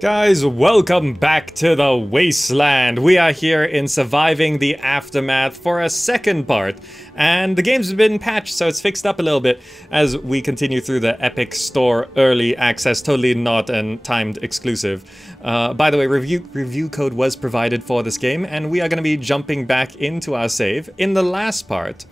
Guys, welcome back to the Wasteland. We are here in Surviving the Aftermath for a second part. And the game's been patched, so it's fixed up a little bit as we continue through the Epic Store early access, totally not a timed exclusive. Uh, by the way, review, review code was provided for this game, and we are going to be jumping back into our save. In the last part,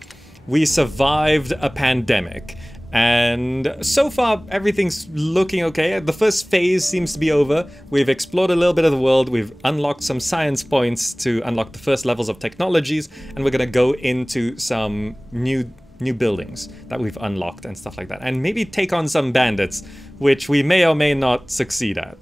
we survived a pandemic. And so far, everything's looking okay. The first phase seems to be over. We've explored a little bit of the world. We've unlocked some science points to unlock the first levels of technologies. And we're going to go into some new new buildings that we've unlocked and stuff like that. And maybe take on some bandits, which we may or may not succeed at.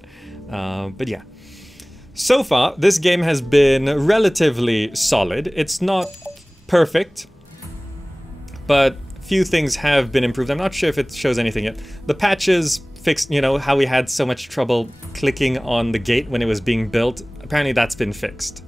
Uh, but yeah. So far, this game has been relatively solid. It's not perfect, but few things have been improved. I'm not sure if it shows anything yet. The patches fixed, you know, how we had so much trouble clicking on the gate when it was being built. Apparently that's been fixed.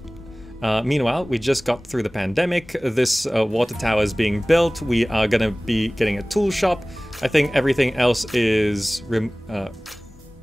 Uh, meanwhile, we just got through the pandemic. This uh, water tower is being built. We are going to be getting a tool shop. I think everything else is re uh,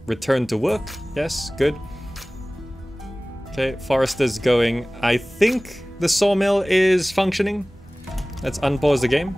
returned to work. Yes, good. Okay, Forester's going. I think the sawmill is functioning. Let's unpause the game.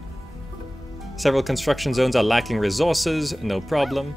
Several construction zones are lacking resources, no problem.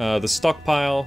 Uh, the stockpile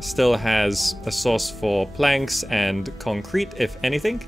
still has a source for planks and concrete, if anything.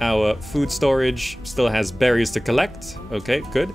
Our food storage still has berries to collect. Okay, good.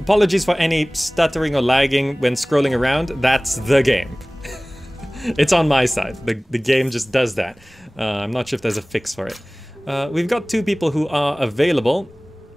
Apologies for any stuttering or lagging when scrolling around. That's the game. it's on my side. The, the game just does that. Uh, I'm not sure if there's a fix for it. Uh, we've got two people who are available.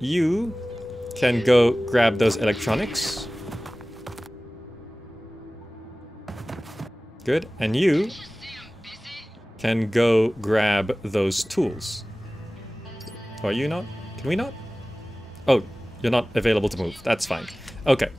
You can go grab those electronics. Good. And you can go grab those tools. are you not? Can we not? Oh, you're not available to move. That's fine. Okay.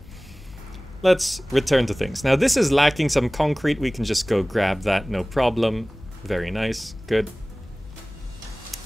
Let's return to things. Now, this is lacking some concrete. We can just go grab that, no problem. Very nice. Good.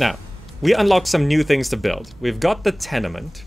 Now, we unlock some new things to build. We've got the tenement,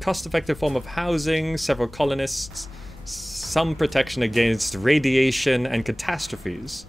cost-effective form of housing, several colonists, some protection against radiation and catastrophes.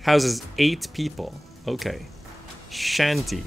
Houses eight people. Okay. Shanty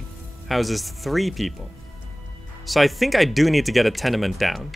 houses three people. So I think I do need to get a tenement down.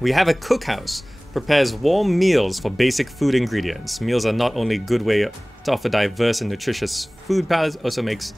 We have a cookhouse. Prepares warm meals for basic food ingredients. Meals are not only a good way to offer diverse and nutritious food palettes, also makes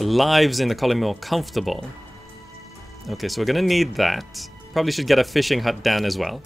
lives in the colony more comfortable. Okay, so we're gonna need that. Probably should get a fishing hut down as well.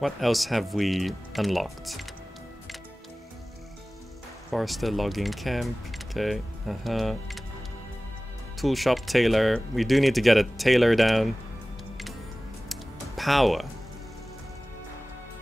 What else have we unlocked? Forester logging camp. Okay, uh-huh. Tool shop tailor. We do need to get a tailor down. Power.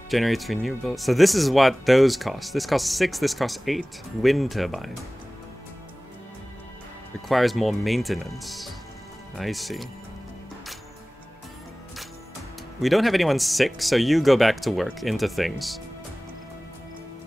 Generates renewable. So this is what those cost. This costs six, this costs eight. Wind turbine. Requires more maintenance. I see. We don't have anyone sick, so you go back to work into things.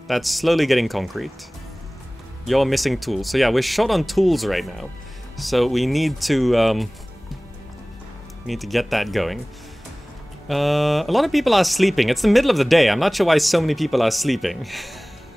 That's slowly getting concrete. You're missing tools. So yeah, we're short on tools right now. So we need to um, need to get that going. Uh, a lot of people are sleeping. It's the middle of the day. I'm not sure why so many people are sleeping.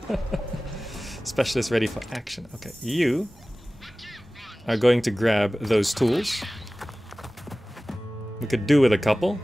Specialist ready for action. Okay, you are going to grab those tools. We could do with a couple.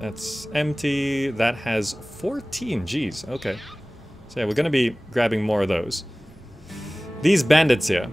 That's empty. That has 14. Jeez, okay. So yeah, we're gonna be grabbing more of those. These bandits here.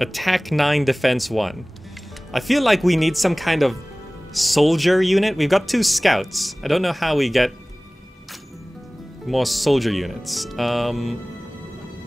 Attack 9, defense 1. I feel like we need some kind of soldier unit. We've got two scouts. I don't know how we get more soldier units. Um,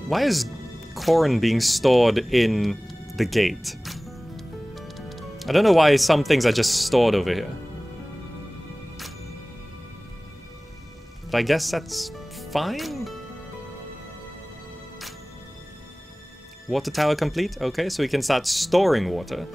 why is corn being stored in the gate? I don't know why some things are just stored over here. But I guess that's fine? Water tower complete? Okay, so we can start storing water.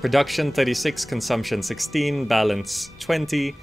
Production 36, consumption 16, balance 20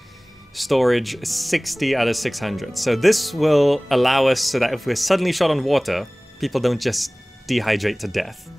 storage 60 out of 600. So this will allow us so that if we're suddenly shot on water, people don't just dehydrate to death.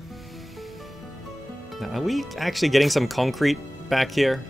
Now, are we actually getting some concrete back here.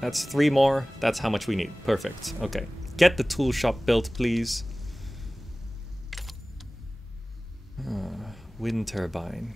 That's three more. That's how much we need. Perfect. Okay. Get the tool shop built, please. Uh, wind turbine.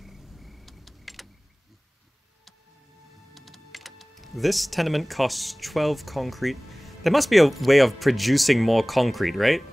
This tenement costs 12 concrete. There must be a way of producing more concrete, right?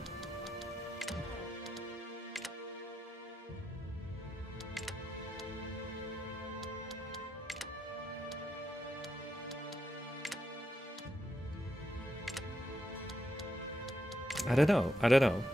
I don't know. I don't know.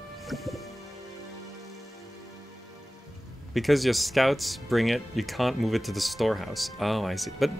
Because your scouts bring it, you can't move it to the storehouse. Oh, I see. But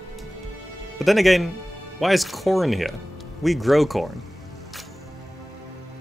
but then again, why is corn here? We grow corn.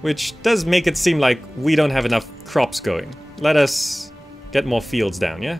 Which does make it seem like we don't have enough crops going. Let us get more fields down, yeah?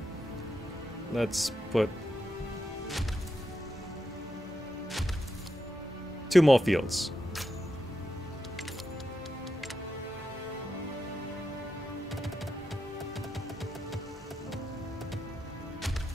Let's put... Two more fields.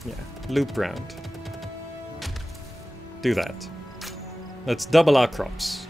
Yeah, loop round. Do that. Let's double our crops.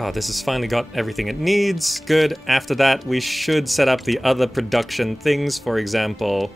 Oh, this has finally got everything it needs. Good. After that, we should set up the other production things. For example,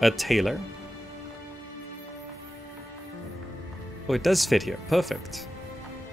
a tailor. Oh, it does fit here. Perfect.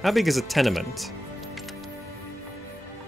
How big is a tenement?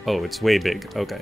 Oh, it's way big. Okay.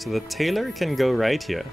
So the tailor can go right here.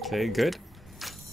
Okay, good.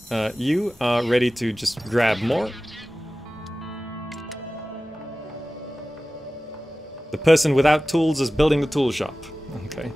Uh, you are ready to just grab more. The person without tools is building the tool shop. Okay.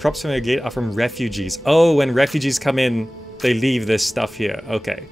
Crops from your gate are from refugees. Oh, when refugees come in, they leave this stuff here. Okay.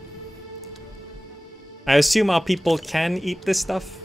I assume our people can eat this stuff.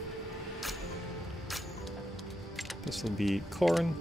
This will be corn.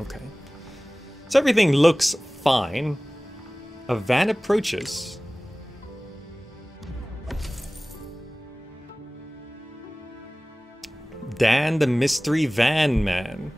Okay. So everything looks fine. A van approaches. Dan the Mystery Van Man.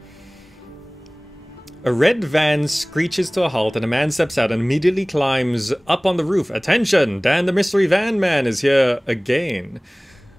A red van screeches to a halt and a man steps out and immediately climbs up on the roof. Attention! Dan the Mystery Van Man is here again.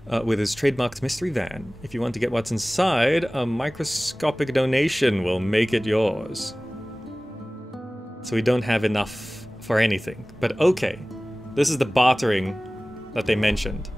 Uh, with his trademarked mystery van. If you want to get what's inside, a microscopic donation will make it yours. So we don't have enough for anything. But okay, this is the bartering that they mentioned.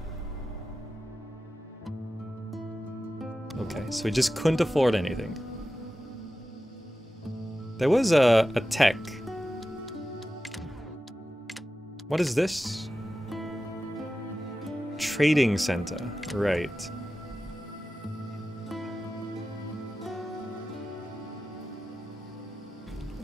Okay, so we just couldn't afford anything. There was a, a tech. What is this? Trading center. Right.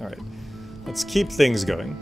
Alright. Let's keep things going.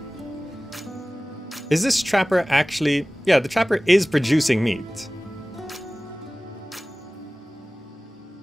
Is this trapper actually... Yeah, the trapper is producing meat.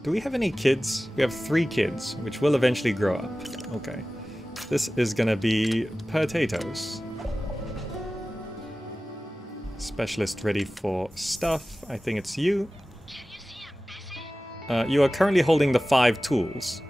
Do we have any kids? We have three kids, which will eventually grow up. Okay. This is gonna be potatoes. Specialist ready for stuff. I think it's you. Uh, you are currently holding the five tools.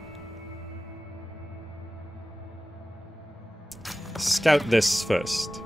Scout this first.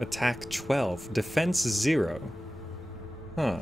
Attack 12. Defense 0. Huh.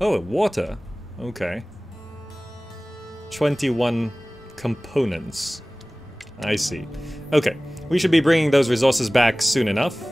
Oh, water. Okay. 21 components. I see. Okay, we should be bringing those resources back soon enough.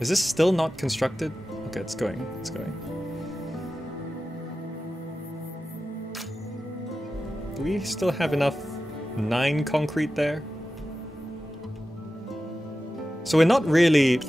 Is this still not constructed? Okay, it's going, it's going. Do we still have enough nine concrete there? So we're not really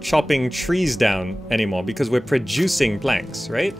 chopping trees down anymore because we're producing planks, right?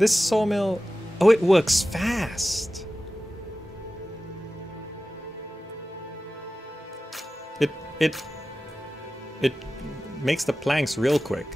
This sawmill... Oh, it works fast! It... It... It makes the planks real quick.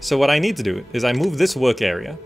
So what I need to do is I move this work area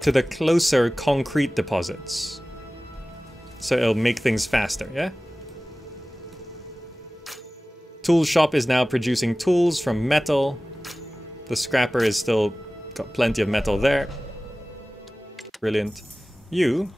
to the closer concrete deposits. so it'll make things faster, yeah? Tool shop is now producing tools from metal. The scrapper is still got plenty of metal there. Brilliant. You...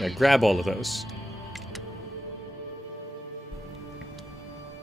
Yeah, grab all of those.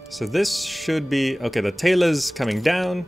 So this should be... Okay, the tailor's coming down.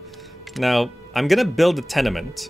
Now, I'm gonna build a tenement.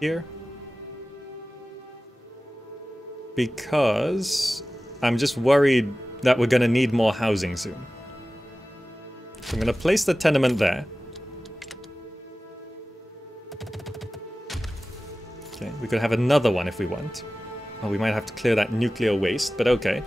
Here. Because I'm just worried that we're gonna need more housing soon. So I'm gonna place the tenement there. Okay, we could have another one if we want. Oh, we might have to clear that nuclear waste, but okay.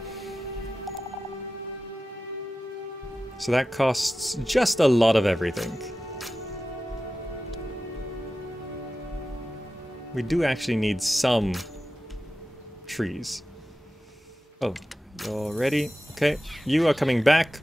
So that costs just a lot of everything. We do actually need some trees. Oh, you're ready. Okay, you are coming back.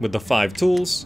With the five tools.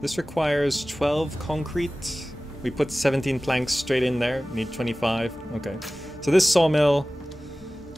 This requires 12 concrete. We put 17 planks straight in there. Need 25. Okay. So this sawmill...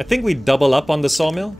I think we double up on the sawmill.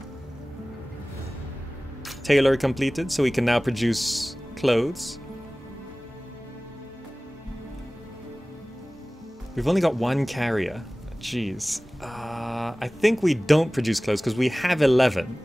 Tailor completed, so we can now produce clothes. We've only got one carrier. Jeez. Uh, I think we don't produce clothes because we have 11.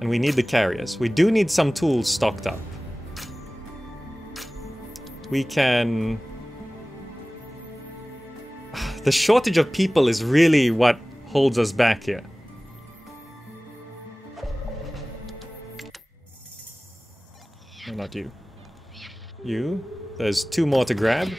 And we need the carriers. We do need some tools stocked up. We can... The shortage of people is really what holds us back here. No, not you. You. There's two more to grab.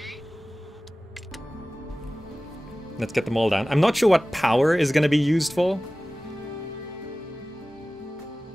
Let's get them all down. I'm not sure what power is going to be used for.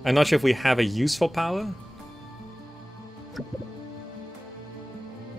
I'm not sure if we have a useful power.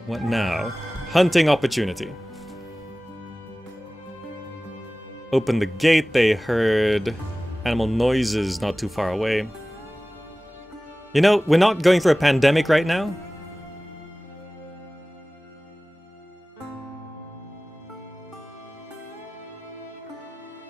What now? Hunting opportunity. Open the gate, they heard animal noises not too far away. You know, we're not going through a pandemic right now.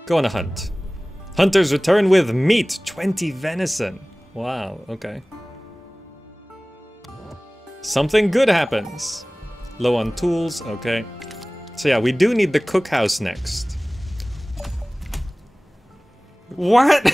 Go on a hunt. Hunters return with meat, 20 venison. Wow, okay. Something good happens. Low on tools, okay. So yeah, we do need the cookhouse next. What?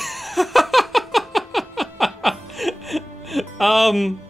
um...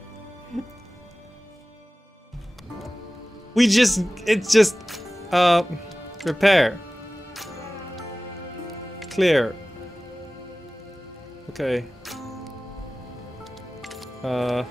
We just, it's just, uh, repair. Clear. Okay. Uh,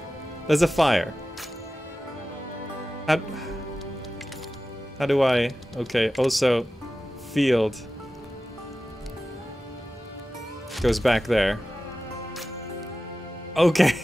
there's a fire. How, how do I... Okay, also, field. Goes back there. Okay.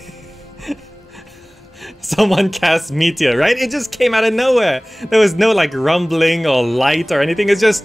Someone cast Meteor, right? It just came out of nowhere. There was no like rumbling or light or anything. It's just...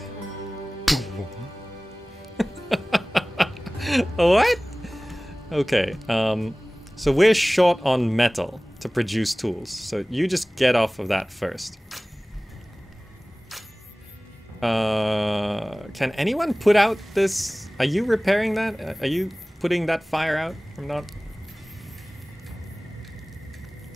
what? Okay, um, so we're short on metal to produce tools. So you just get off of that first. Uh, can anyone put out this? Are you repairing that? Are you putting that fire out? I'm not.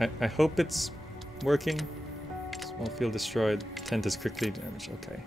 I, I hope it's working. Small field destroyed. Tent is quickly damaged. Okay.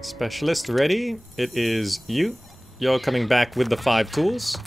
Specialist ready. It is you. You're coming back with the five tools.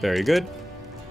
Very good.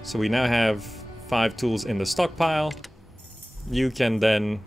So we now have five tools in the stockpile. You can then...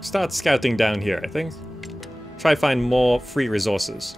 Start scouting down here, I think. Try find more free resources.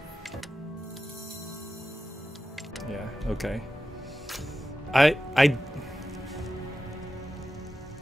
Okay. I... I...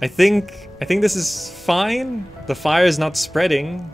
I think I think this is fine. The fire is not spreading.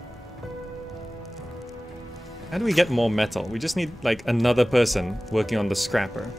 How do we get more metal? We just need, like, another person working on the scrapper.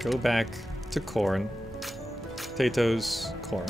Go back to corn. Potatoes, corn.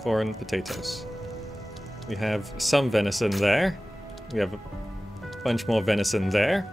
Corn, potatoes. We have some venison there. We have bunch more venison there.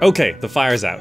Okay, the fire's out.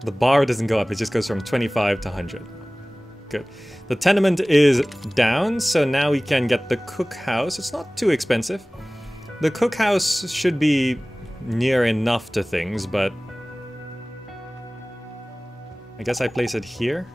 The bar doesn't go up, it just goes from 25 to 100. Good. The tenement is down, so now we can get the cookhouse. It's not too expensive. The cookhouse should be near enough to things, but... I guess I place it here?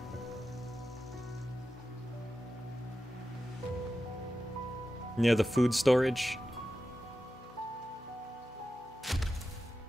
Near the food storage?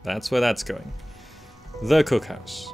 That's where that's going. The cookhouse.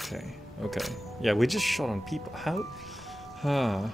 Okay, okay. Yeah, we just shot on people. How? Huh.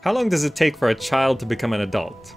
How long does it take for a child to become an adult?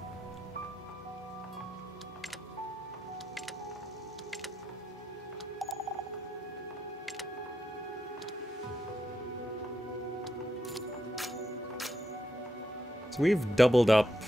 So we've doubled up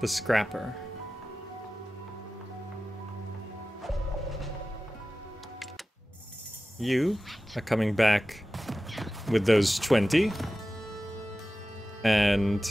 the scrapper. You are coming back with those 20. And...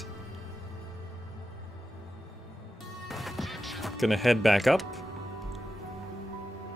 Gonna head back up.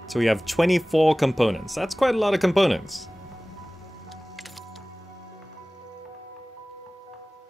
So we have 24 components. That's quite a lot of components.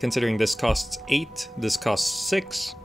Considering this costs 8, this costs 6.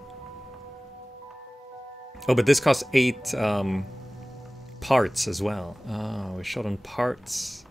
Oh, but this costs 8 um, parts as well. Oh, we shot on parts.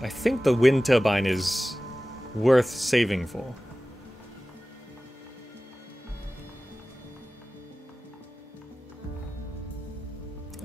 I think the wind turbine is worth saving for.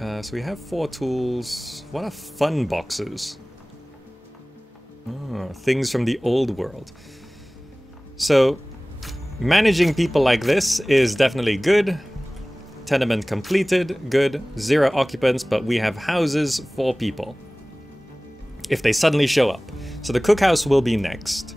Uh, so we have four tools. What are fun boxes? Oh, things from the old world. So, managing people like this is definitely good. Tenement completed, good. Zero occupants, but we have houses for people. If they suddenly show up. So the cookhouse will be next.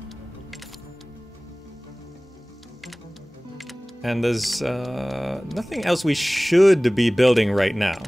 And there's uh, nothing else we should be building right now.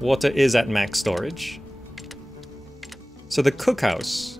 Water is at max storage. So the cookhouse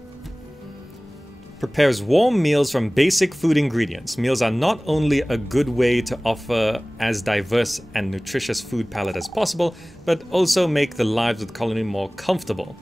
prepares warm meals from basic food ingredients. Meals are not only a good way to offer as diverse and nutritious food palette as possible, but also make the lives of the colony more comfortable.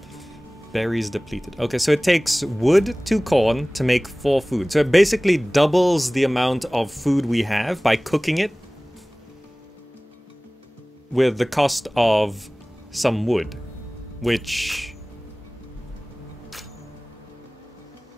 Berries depleted. Okay, so it takes wood to corn to make four food. So it basically doubles the amount of food we have by cooking it with the cost of some wood, which...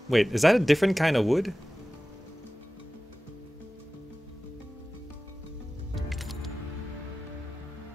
Wait, is that a different kind of wood?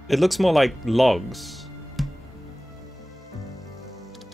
It looks more like logs.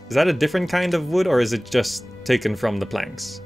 Is that a different kind of wood or is it just taken from the planks?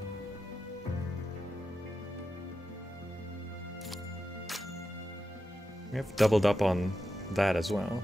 We have doubled up on that as well.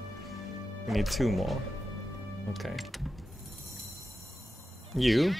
We need two more. Okay. You.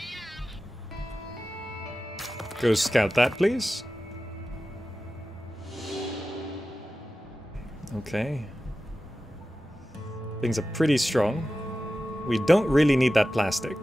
Go scout that, please. Okay. Things are pretty strong. We don't really need that plastic.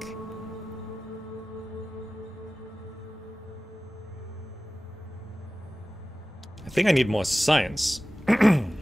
I think I need more science.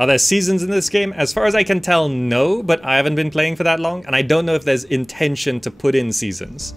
Are there seasons in this game? As far as I can tell, no, but I haven't been playing for that long, and I don't know if there's intention to put in seasons.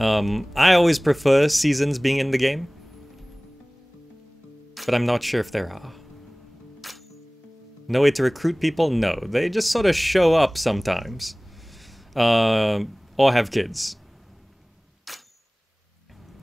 Um, I always prefer seasons being in the game, but I'm not sure if there are. No way to recruit people? No, they just sort of show up sometimes. Uh, or have kids.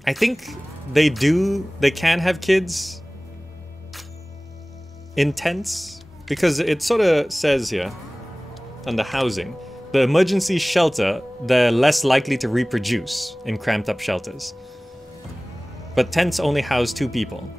I think they do, they can have kids in tents because it sort of says here, under housing, the emergency shelter, they're less likely to reproduce in cramped up shelters. But tents only house two people.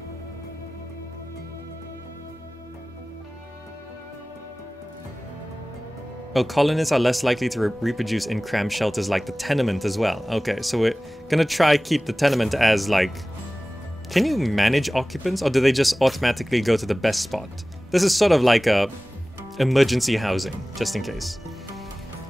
Oh, colonists are less likely to re reproduce in cramped shelters like the tenement as well. Okay, so we're gonna try keep the tenement as like... Can you manage occupants or do they just automatically go to the best spot? This is sort of like a emergency housing, just in case.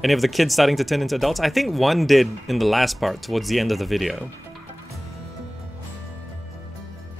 Any of the kids starting to turn into adults? I think one did in the last part, towards the end of the video.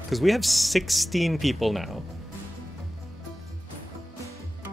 Because we have 16 people now.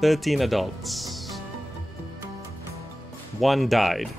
13 adults. One died.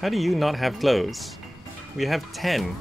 How do you not have clothes? We have 10.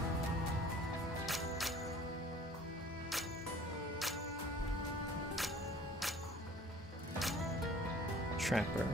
Trapper.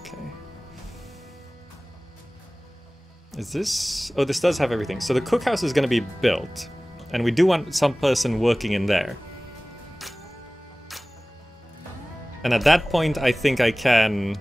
Okay. Is this... Oh, this does have everything. So the cookhouse is going to be built. And we do want some person working in there. And at that point, I think I can...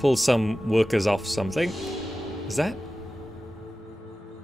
Pull some workers off something. Is that...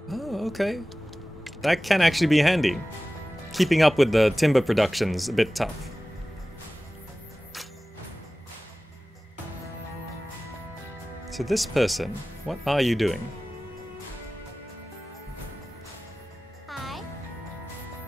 Oh, okay. That can actually be handy. Keeping up with the timber production's a bit tough. So this person, what are you doing? Hi.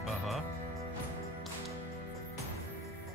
Uh-huh.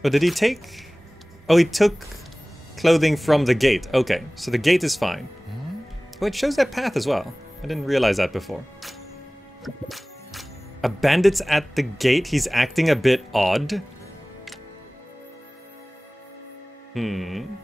Oh, did he take... Oh, he took clothing from the gate. Okay, so the gate is fine. Oh, it shows that path as well. I didn't realize that before. A bandit's at the gate. He's acting a bit odd. Hmm.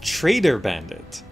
Trader Bandit.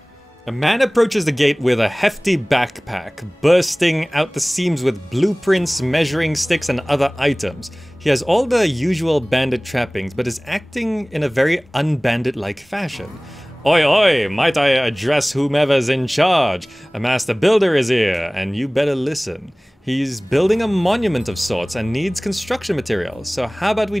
A man approaches the gate with a hefty backpack, bursting out the seams with blueprints, measuring sticks, and other items. He has all the usual bandit trappings, but is acting in a very unbandit-like fashion. Oi oi, might I address whomever's in charge? A master builder is here, and you better listen. He's building a monument of sorts and needs construction materials, so how about we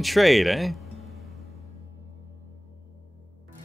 trade, eh?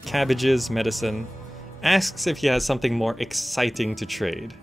Cabbages, medicine. Asks if he has something more exciting to trade.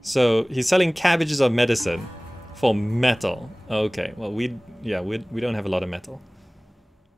So he's selling cabbages or medicine for metal. Okay, well we yeah we we don't have a lot of metal.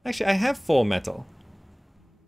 Actually, I have four metal.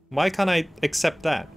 Why can't I accept that?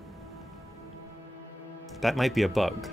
That might be a bug.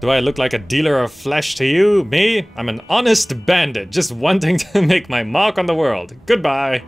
Do I look like a dealer of flesh to you? Me? I'm an honest bandit, just wanting to make my mark on the world. Goodbye.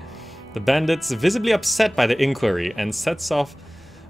The bandit's visibly upset by the inquiry and sets off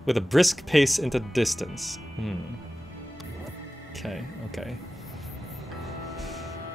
with a brisk pace into the distance. Hmm. Okay, okay.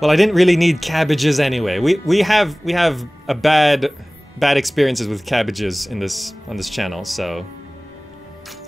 Well, I didn't really need cabbages anyway. We we have we have a bad bad experiences with cabbages in this on this channel, so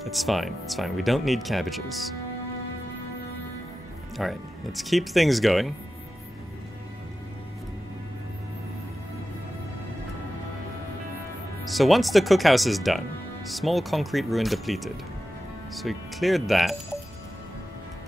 it's fine. It's fine. We don't need cabbages. All right, let's keep things going. So once the cookhouse is done, small concrete ruin depleted. So we cleared that.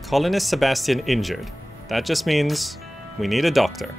Colonist Sebastian injured. That just means we need a doctor.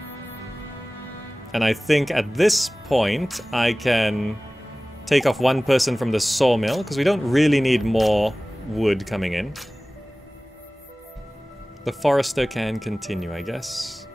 And I think at this point I can take off one person from the sawmill because we don't really need more wood coming in. The forester can continue, I guess.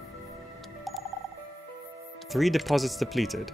Three deposits depleted.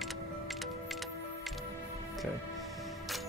Okay.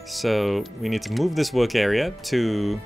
So we need to move this work area to...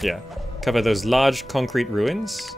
Yeah, cover those large concrete ruins.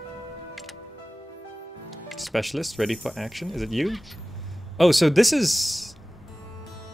Specialist, ready for action. Is it you? Oh, so this is...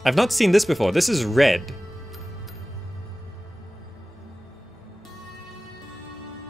I've not seen this before. This is red.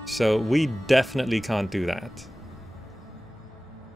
So we definitely can't do that.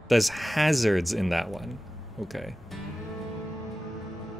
There's hazards in that one. Okay.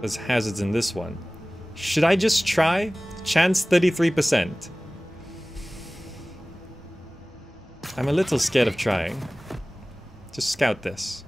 There's hazards in this one. Should I just try? Chance 33%. I'm a little scared of trying. Just scout this.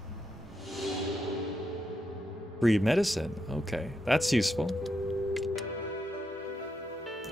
Breed medicine. Okay, that's useful.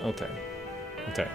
Okay. Okay.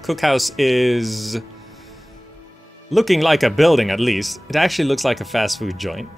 Cookhouse is looking like a building at least. It actually looks like a fast food joint.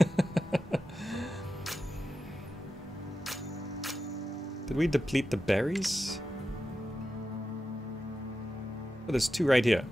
Did we deplete the berries? Oh, there's two right here.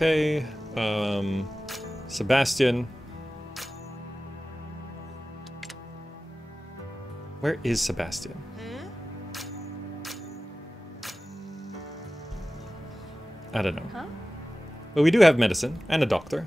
Okay, um, Sebastian. Where is Sebastian? I don't know. Huh? But we do have medicine and a doctor.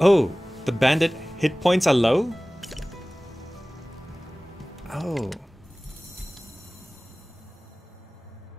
Oh, the bandit hit points are low? Oh.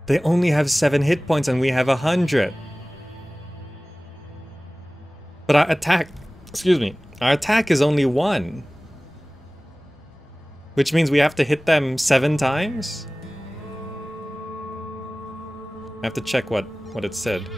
They only have 7 hit points and we have a 100. But our attack, excuse me, our attack is only 1. Which means we have to hit them 7 times? I have to check what, what it said.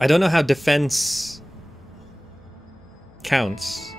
I don't know how defense counts.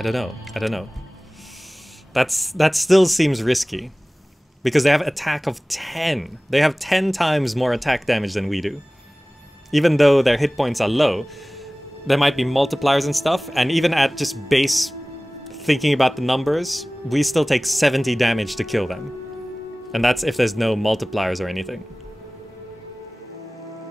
I don't know. I don't know. That's that still seems risky. Because they have attack of 10. They have 10 times more attack damage than we do. Even though their hit points are low, there might be multipliers and stuff, and even at just base thinking about the numbers, we still take 70 damage to kill them. And that's if there's no multipliers or anything.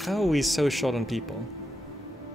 How are we so short on people?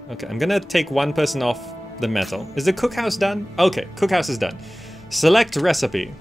Okay, I'm gonna take one person off the metal. Is the cookhouse done? Okay, cookhouse is done. Select recipe.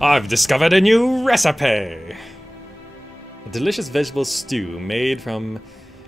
I've discovered a new recipe! A delicious vegetable stew made from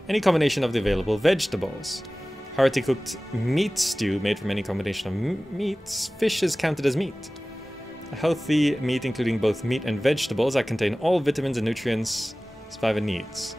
any combination of the available vegetables. Hearty cooked meat stew made from any combination of meats. Fish is counted as meat. A healthy meat including both meat and vegetables that contain all vitamins and nutrients survivor needs.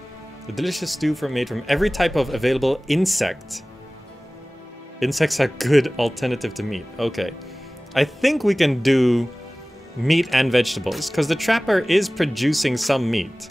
A delicious stew from made from every type of available insect. Insects are good alternative to meat. Okay. I think we can do meat and vegetables, because the trapper is producing some meat.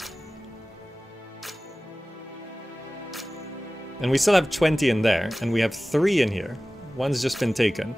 And we still have 20 in there, and we have 3 in here. One's just been taken.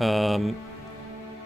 Um,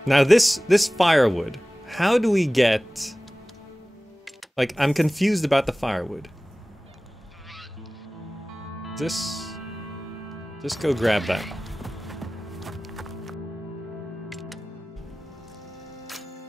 now this, this firewood, how do we get... Like, I'm confused about the firewood. This... Just go grab that.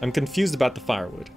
I'm confused about the firewood.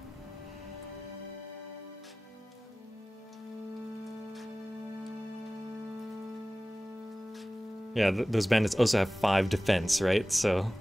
Yeah, th those bandits also have 5 defense, right? So...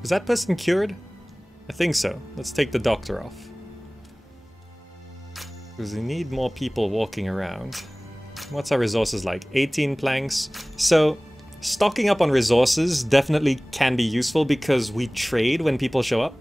Was that person cured? I think so. Let's take the doctor off. Because we need more people walking around. What's our resources like? 18 planks. So, stocking up on resources definitely can be useful because we trade when people show up.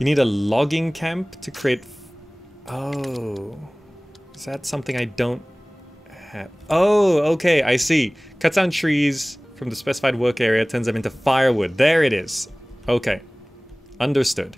You need a logging camp to create... Oh... Is that something I don't have? Oh, okay, I see. Cuts down trees from the specified work area, turns them into firewood. There it is. Okay. Understood.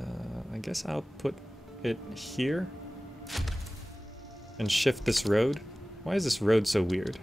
Uh, I guess I'll put it here. And shift this road. Why is this road so weird?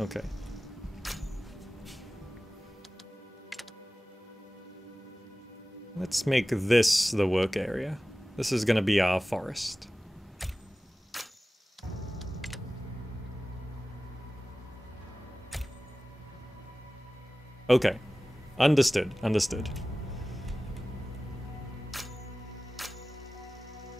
Okay. Let's make this the work area. This is gonna be our forest. Okay. Understood, understood.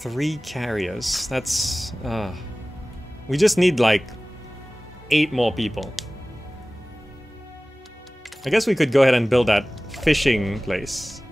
Three carriers. That's... Uh, we just need, like, eight more people. I guess we could go ahead and build that fishing place.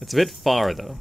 It's a bit far, though.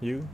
You?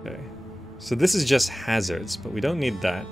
Okay. So this is just hazards, but we don't need that.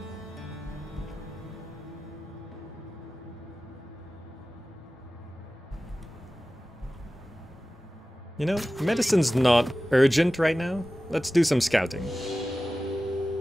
You know, medicine's not urgent right now. Let's do some scouting.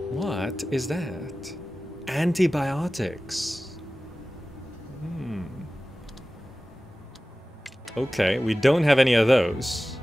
What is that? Antibiotics. Hmm. Okay, we don't have any of those.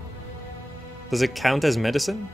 Does it count as medicine?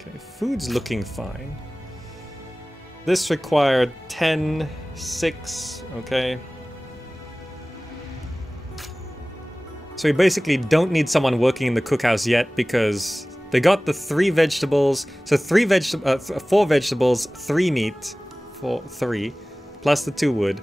Okay, food's looking fine. This required 10, 6, okay. So we basically don't need someone working in the cookhouse yet because they got the three vegetables. So three veg, uh, four vegetables, three meat, four, three, plus the two wood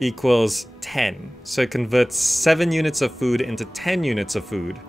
equals 10. So it converts seven units of food into 10 units of food.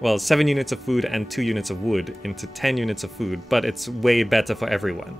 Well, seven units of food and two units of wood into 10 units of food, but it's way better for everyone.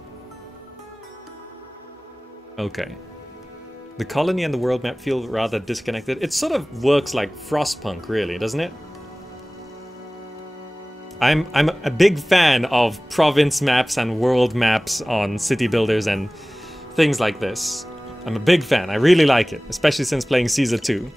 Okay. The colony and the world map feel rather disconnected. It sort of works like Frostpunk, really, doesn't it? I'm I'm a big fan of province maps and world maps on city builders and things like this. I'm a big fan. I really like it, especially since playing Caesar 2.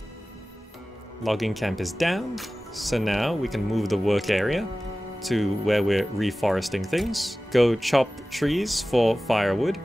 Logging camp is down, so now we can move the work area to where we're reforesting things. Go chop trees for firewood.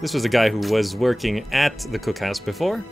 This was a guy who was working at the cookhouse before.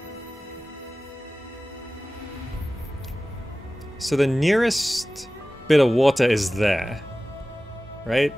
So the nearest bit of water is there, right?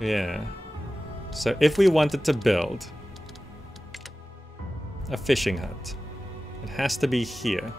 Yeah. So if we wanted to build a fishing hut, it has to be here.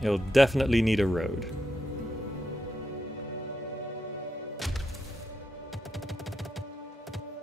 You'll definitely need a road.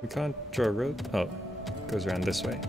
We can't draw a road? Oh, it goes around this way.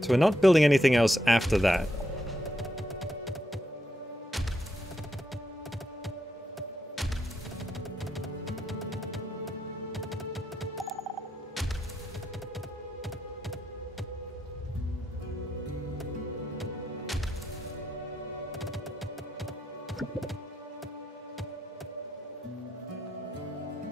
So we're not building anything else after that.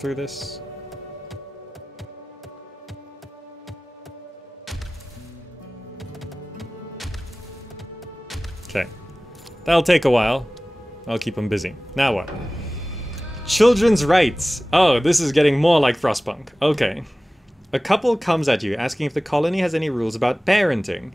Through this? Okay. That'll take a while. I'll keep them busy. Now what? Children's rights. Oh, this is getting more like Frostpunk. Okay. A couple comes at you asking if the colony has any rules about parenting.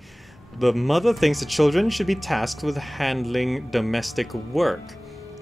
The mother thinks the children should be tasked with handling domestic work,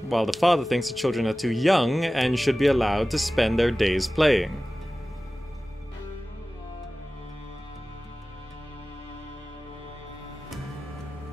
while the father thinks the children are too young and should be allowed to spend their days playing.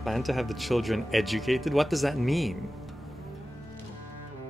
Plan to have the children educated? What does that mean?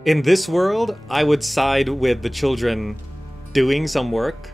In this world, I would side with the children doing some work,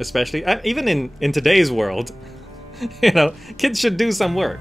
especially uh, even in in today's world. you know, kids should do some work.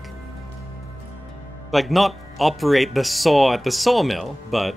Like not operate the saw at the sawmill, but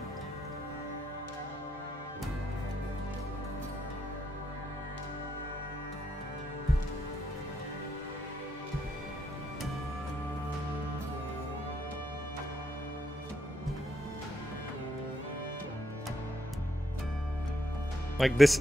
Like this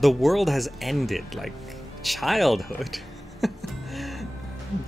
The world has ended, like childhood.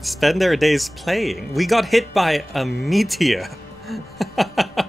Spend their days playing. We got hit by a meteor. but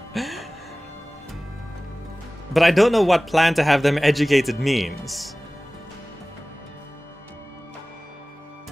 I don't know what plan to have them educated means.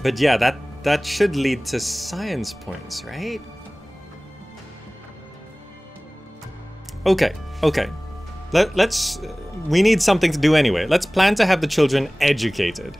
But yeah, that that should lead to science points, right? Okay, okay. Let, let's... We need something to do anyway. Let's plan to have the children educated.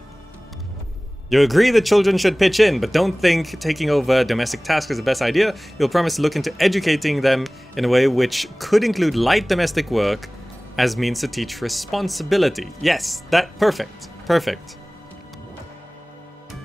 You agree that children should pitch in, but don't think taking over domestic tasks is the best idea. You'll promise to look into educating them in a way which could include light domestic work as means to teach responsibility. Yes, that perfect. Perfect.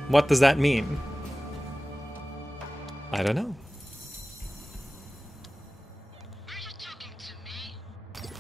What does that mean? I don't know.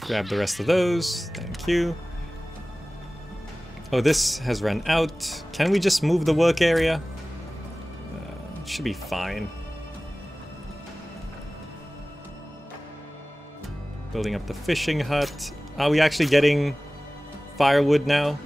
Grab the rest of those. Thank you. Oh, this has run out. Can we just move the work area? Uh, it should be fine. Building up the fishing hut. Are we actually getting firewood now?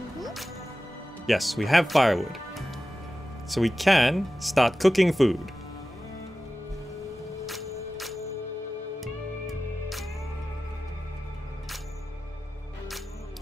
Yes, we have firewood. So we can start cooking food.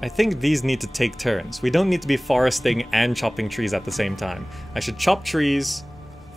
I think these need to take turns. We don't need to be foresting and chopping trees at the same time. I should chop trees,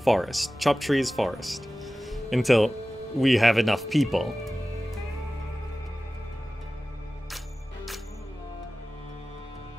forest, chop trees, forest. Until we have enough people.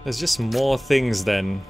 There's just more things than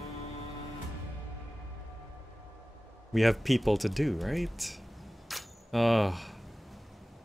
we have people to do, right? Oh.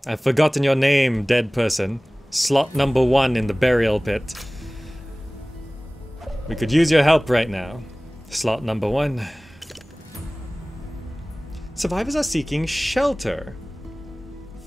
I've forgotten your name, dead person. Slot number one in the burial pit. We could use your help right now. Slot number one. Survivors are seeking shelter.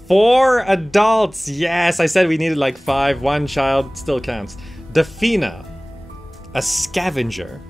Four adults! Yes, I said we needed like five. One child still counts. Defina. A scavenger.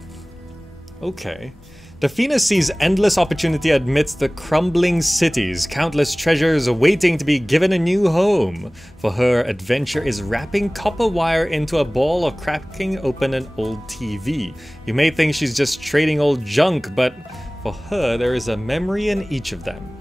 Okay. Defina sees endless opportunity amidst the crumbling cities, countless treasures awaiting to be given a new home. For her, adventure is wrapping copper wire into a ball or cracking open an old TV. You may think she's just trading old junk, but for her, there is a memory in each of them.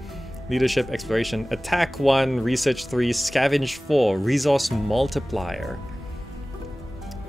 Leadership, Exploration, Attack 1, Research 3, Scavenge 4, Resource Multiplier.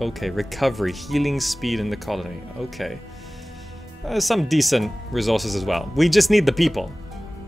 Okay, Recovery, Healing Speed in the colony. Okay uh, some decent resources as well. We just need the people.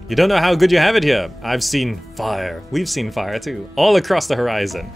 You don't know how good you have it here. I've seen fire. We've seen fire too, all across the horizon.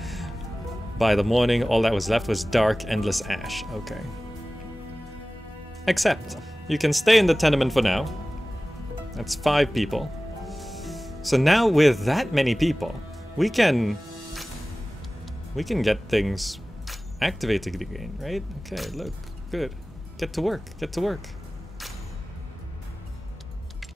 By the morning, all that was left was dark, endless ash. Okay. Except, you can stay in the tenement for now. That's five people. So now with that many people, we can... We can get things activated again, right? Okay, look, good. Get to work, get to work.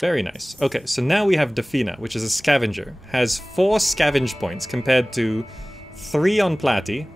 Very nice. Okay, so now we have Defina, which is a scavenger. Has four scavenge points compared to three on Platy.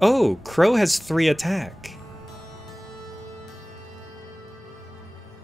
Oh, Crow has three attack.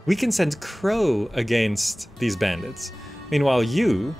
We can send Crow against these bandits. Meanwhile, you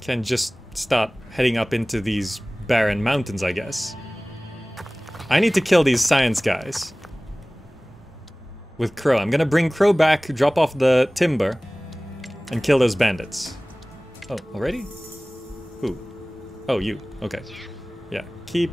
can just start heading up into these barren mountains, I guess. I need to kill these science guys with Crow. I'm gonna bring Crow back, drop off the timber, and kill those bandits. Oh, already? Who? Oh, you. Okay. Yeah, keep...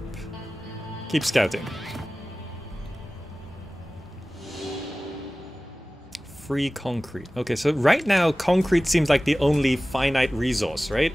Keep scouting. Free concrete. Okay, so right now, concrete seems like the only finite resource, right?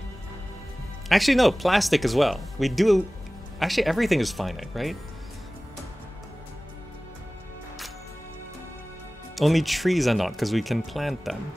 Actually, no, plastic as well. We do... Actually, everything is finite, right? Only trees are not, because we can plant them.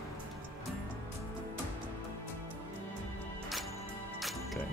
Okay.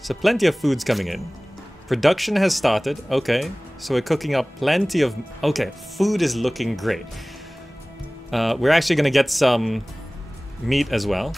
So plenty of food's coming in. Production has started. Okay. So we're cooking up plenty of... Okay, food is looking great. Uh, we're actually going to get some meat as well.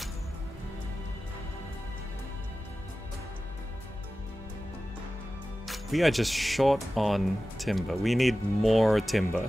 We are just short on timber. We need more timber.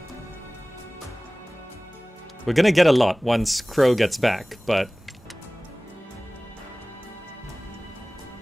We're gonna get a lot once Crow gets back, but...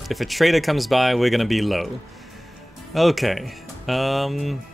If a trader comes by, we're gonna be low. Okay. Um...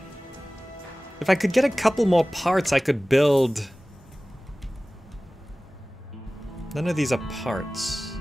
If I could get a couple more parts, I could build... None of these are parts.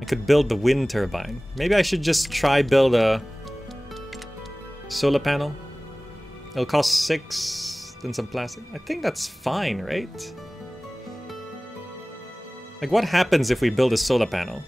I could build the wind turbine. Maybe I should just try build a solar panel. It'll cost six than some plastic. I think that's fine, right? Like, what happens if we build a solar panel?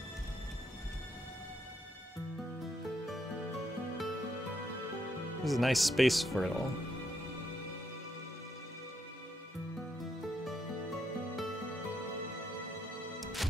There's a nice space for it all.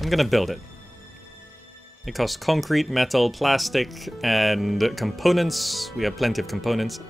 I'm gonna build it. It costs concrete, metal, plastic, and components. We have plenty of components.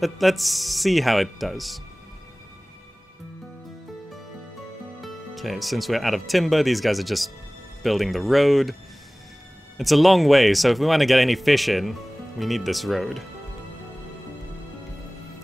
Let, let's see how it does. Okay, since we're out of timber, these guys are just building the road. It's a long way, so if we want to get any fish in, we need this road.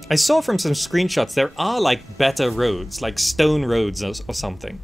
I saw from some screenshots there are like better roads, like stone roads or, or something.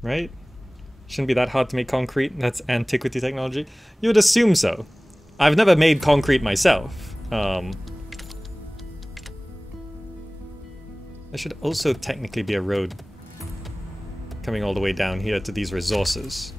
Right? Shouldn't be that hard to make concrete. That's antiquity technology. You would assume so. I've never made concrete myself. Um, there should also technically be a road coming all the way down here to these resources.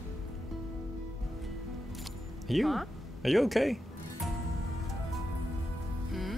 Are you? Huh? Are you okay? Mm-hmm.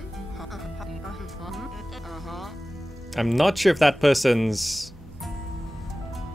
I'm not sure if that person's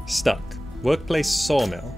stuck. Workplace sawmill.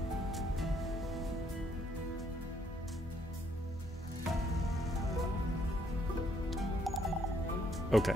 Okay.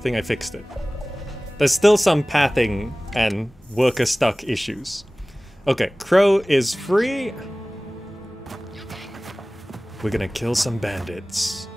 Think I fixed it. There's still some pathing and worker stuck issues. Okay, Crow is free. We're gonna kill some bandits.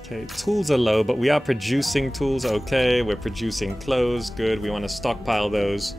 Okay, tools are low, but we are producing tools. Okay, we're producing clothes. Good, we want to stockpile those.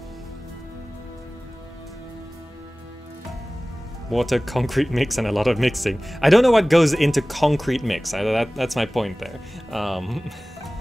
Water, concrete mix, and a lot of mixing. I don't know what goes into concrete mix. I, that, that's my point there. Um,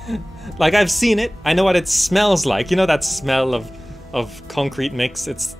like, I've seen it. I know what it smells like. You know that smell of, of concrete mix? It's...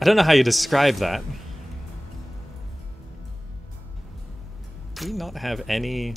I don't know how you describe that. Do we not have any...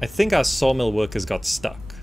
I think our sawmill workers got stuck.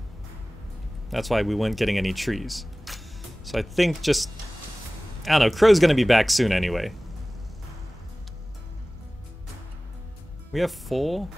That's why we weren't getting any trees. So I think just... I don't know, Crow's gonna be back soon anyway. We have four?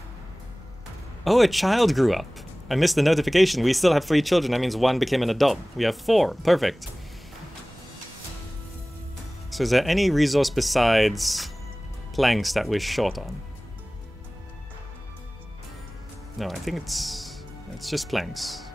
Oh, a child grew up. I missed the notification. We still have three children. That means one became an adult. We have four. Perfect. So is there any resource besides planks that we're short on? No, I think it's it's just planks.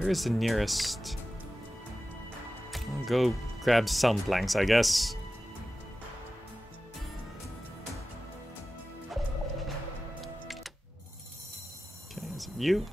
Where is the nearest? I'll go grab some planks, I guess. Okay, is it you?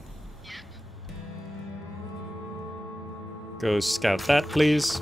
Go scout that, please.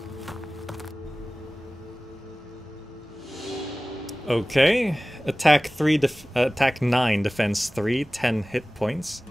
Okay. Attack 3, def uh, attack 9, defense 3, 10 hit points.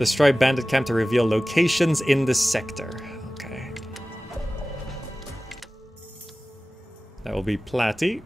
Destroy bandit camp to reveal locations in the sector. Okay. That will be Platty.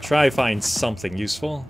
Try find something useful.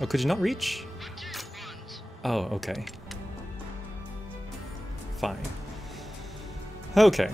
Oh, could you not reach? Oh, okay. Fine. Okay.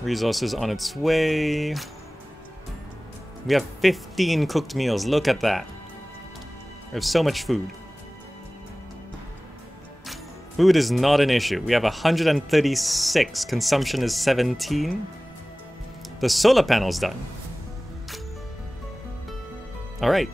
Resources on its way. We have 15 cooked meals. Look at that. We have so much food. Food is not an issue. We have 136. Consumption is 17. The solar panel's done. Alright.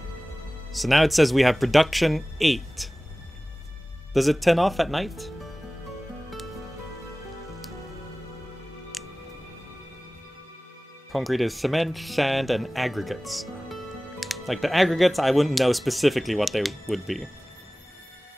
So now it says we have production 8. Does it turn off at night? Concrete is cement, sand, and aggregates. Like the aggregates, I wouldn't know specifically what they would be.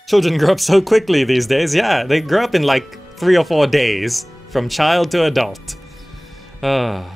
Children grow up so quickly these days. Yeah, they grow up in like three or four days, from child to adult. Ah.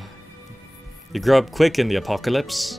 You grow up quick in the apocalypse.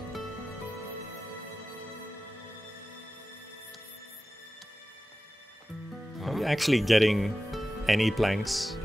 Are we actually getting any planks?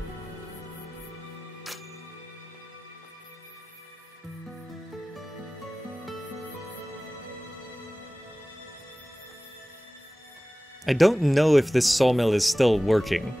I don't know if this sawmill is still working.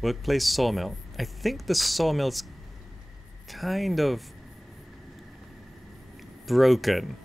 Workplace sawmill. I think the sawmill's kind of broken.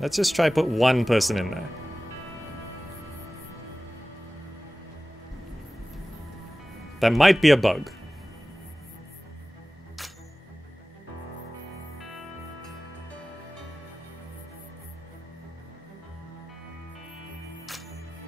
Let's just try put one person in there. That might be a bug.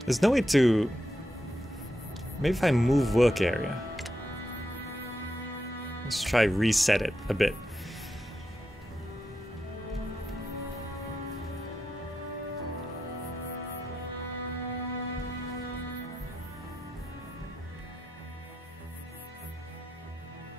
There's no way to... Maybe if I move work area. Let's try reset it a bit.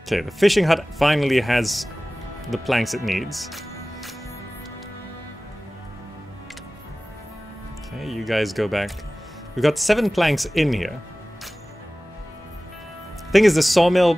Okay, the fishing hut finally has the planks it needs. Okay, you guys go back. We've got seven planks in here. Thing is, the sawmill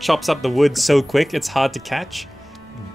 chops up the wood so quick, it's hard to catch.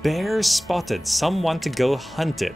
Bear spotted. Some want to go hunt it.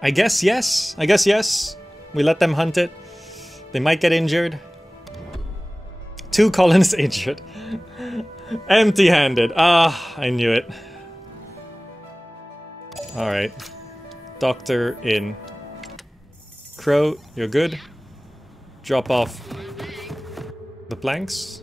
I guess yes. I guess yes. We let them hunt it. They might get injured. Two colonists injured. Empty-handed. Ah, I knew it. Alright. Doctor in. Crow, you're good. Drop off the planks.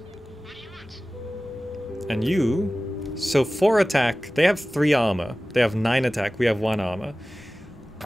And you... So four attack. They have three armor. They have nine attack. We have one armor.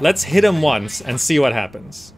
Let's hit him once and see what happens.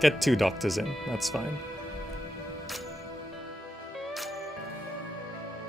Get two doctors in, that's fine.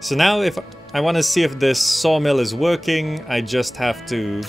So now if I want to see if this sawmill is working, I just have to...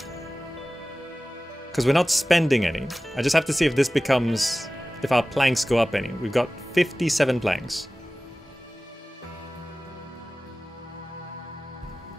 Because we're not spending any. I just have to see if this becomes... If our planks go up any. We've got 57 planks.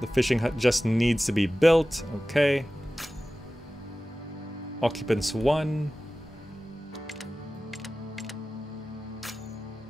The fishing hut just needs to be built. Okay. Occupants 1.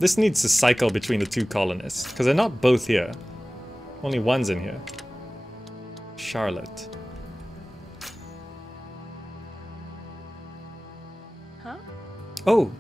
This needs to cycle between the two colonists, because they're not both here. Only one's in here. Charlotte. Huh? Oh!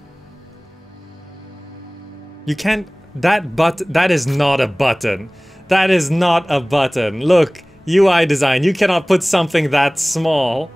You can't... That but That is not a button. That is not a button. Look, UI design, you cannot put something that small.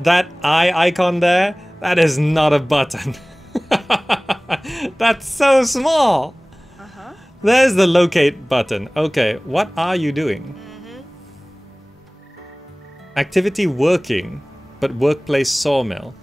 That eye icon there, that is not a button. That's so small. Uh-huh. There's the locate button. Okay, what are you doing? Activity working, but workplace sawmill.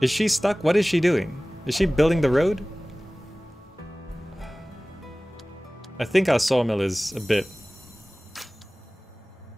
Is she stuck? What is she doing? Is she building the road? I think our sawmill is a bit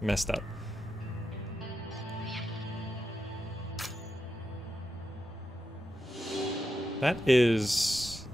messed up. That is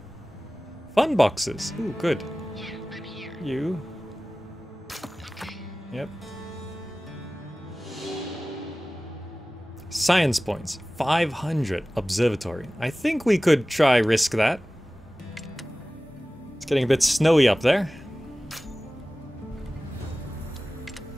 fun boxes. Ooh, good. You. Yep. Science points. 500 observatory. I think we could try risk that. It's getting a bit snowy up there.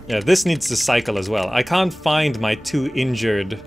Yeah, this needs to cycle as well. I can't find my two injured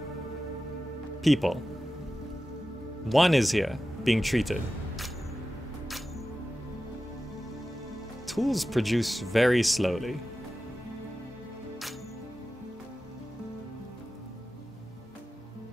people. One is here, being treated. Tools produce very slowly.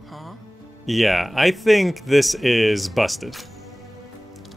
Huh? Yeah, I think this is busted.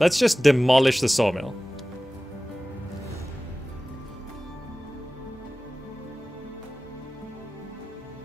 Let's just demolish the sawmill.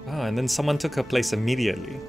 Ah, and then someone took her place immediately.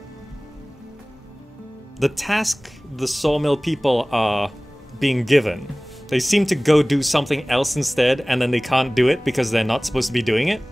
The task the sawmill people are being given, they seem to go do something else instead, and then they can't do it because they're not supposed to be doing it.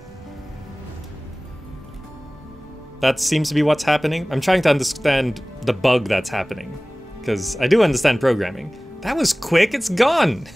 That seems to be what's happening. I'm trying to understand the bug that's happening. Because I do understand programming. That was quick, it's gone!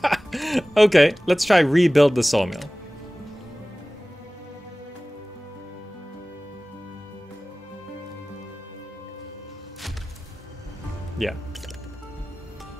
okay, let's try rebuild the sawmill.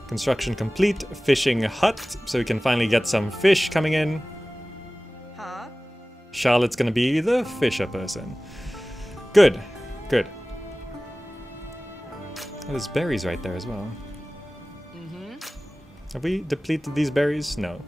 Construction complete. Fishing hut, so we can finally get some fish coming in. Huh? Charlotte's gonna be the fisher person. Good, good. Oh, there's berries right there as well. Mm-hmm. Have we depleted these berries? No.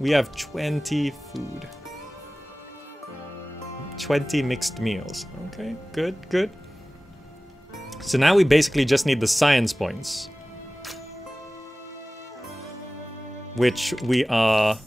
We have 20 food. 20 mixed meals. Okay, good, good. So now we basically just need the science points. Which we are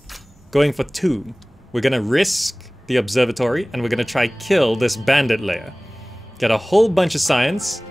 going for two. We're gonna risk the observatory and we're gonna try kill this bandit layer. Get a whole bunch of science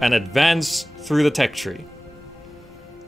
and advance through the tech tree.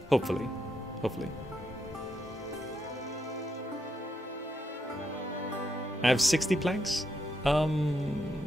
Hopefully. Hopefully. I have 60 planks? Um...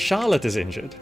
Charlotte is injured.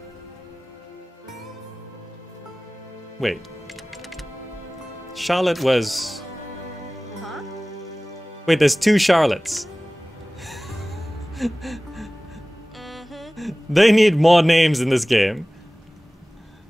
Wait. Charlotte was... Huh? Wait, there's two Charlottes. Mm-hmm. They need more names in this game.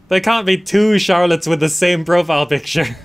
There can't be two Charlottes with the same profile picture.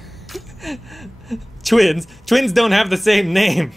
Twins. Twins don't have the same name.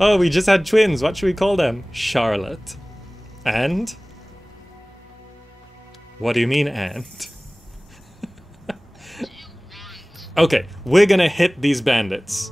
Oh, we just had twins. What should we call them? Charlotte. And? What do you mean, and? okay, we're gonna hit these bandits.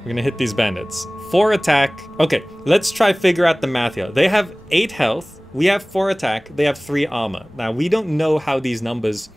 We're gonna hit these bandits. Four attack. Okay, let's try figure out the math here. They have eight health. We have four attack. They have three armor. Now, we don't know how these numbers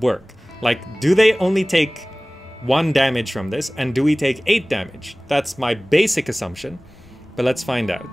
work. Like, do they only take one damage from this? And do we take eight damage? That's my basic assumption. But let's find out.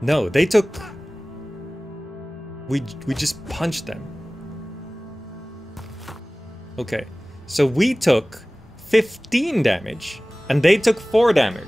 No, they took... We, we just punched them. Okay, so we took 15 damage, and they took 4 damage.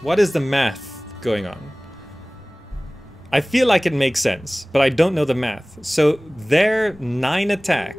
What is the math going on? I feel like it makes sense, but I don't know the math. So their 9 attack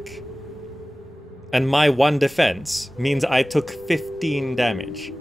and my 1 defense means I took 15 damage.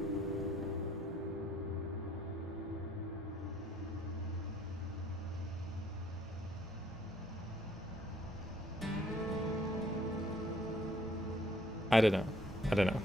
I don't know. I don't know.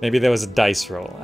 Maybe there was a dice roll.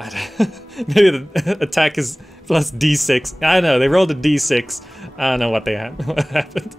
Maybe the attack is plus d6. I don't know. They rolled a d6. I don't know what they had. What happened?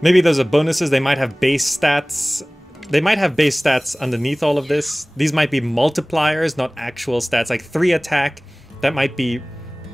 Maybe those are bonuses. They might have base stats. They might have base stats underneath all of this. These might be multipliers, not actual stats. Like three attack, that might be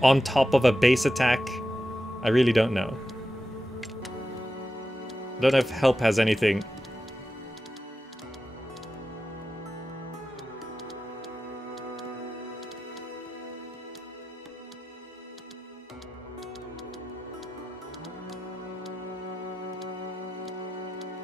on top of a base attack. I really don't know. I don't know if help has anything.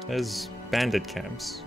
There's bandit camps.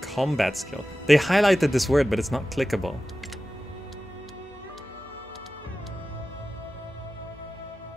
Combat skill. They highlighted this word, but it's not clickable.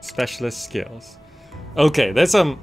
Specialist skills. Okay, there's some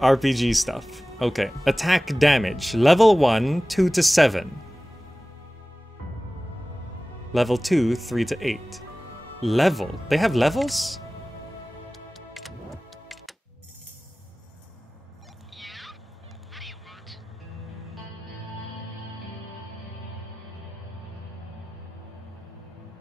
RPG stuff. Okay, attack damage. Level 1, 2 to 7. Level 2, 3 to 8. Level? They have levels?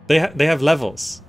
They, ha they have levels.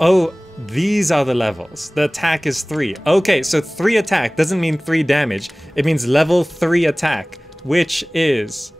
Oh, these are the levels. The attack is 3. Okay, so 3 attack doesn't mean 3 damage. It means level 3 attack, which is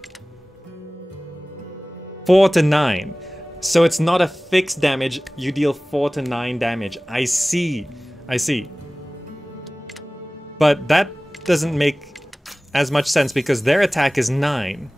4 to 9. So it's not a fixed damage, you deal 4 to 9 damage. I see. I see. But that doesn't make as much sense because their attack is 9.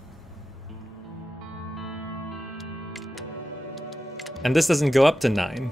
And this doesn't go up to 9.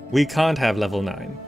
we can't have level 9.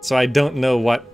So I don't know what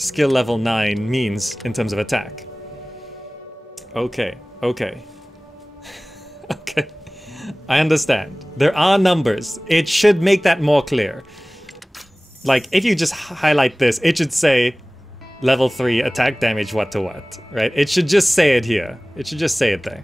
skill level 9 means in terms of attack. Okay, okay. okay. I understand. There are numbers. It should make that more clear. Like, if you just highlight this, it should say level 3 attack damage what to what, right? It should just say it here. It should just say it there.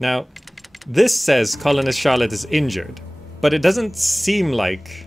Now, this says Colonist Charlotte is injured, but it doesn't seem like...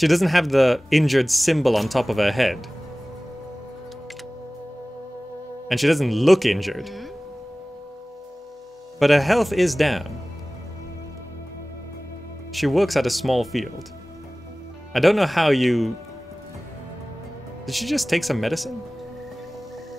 She doesn't have the injured symbol on top of her head. And she doesn't look injured. But her health is down. She works at a small field. I don't know how you... Did she just take some medicine?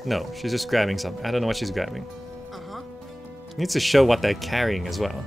No, she's just grabbing something. I don't know what she's grabbing. Uh-huh. Needs to show what they're carrying as well.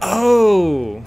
Oh!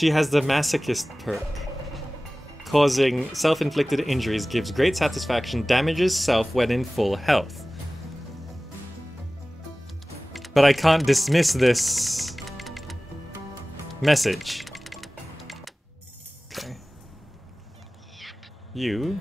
She has the masochist perk. Causing self-inflicted injuries gives great satisfaction, damages self when in full health. But I can't dismiss this message. Okay. You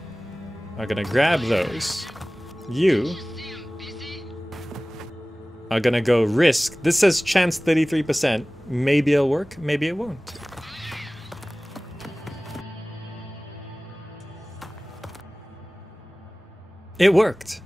are gonna grab those. You are gonna go risk. This says chance 33%. Maybe it'll work, maybe it won't. It worked.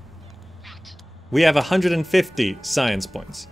We have 150 science points.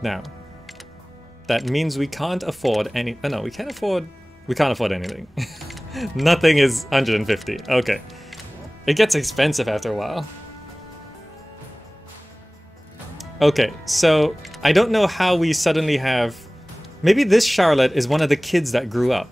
Now, that means we can't afford any... Oh no, we can't afford... We can't afford anything. Nothing is 150. Okay. It gets expensive after a while. Okay, so I don't know how we suddenly have... Maybe this Charlotte is one of the kids that grew up.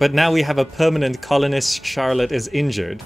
But now we have a permanent colonist Charlotte is injured.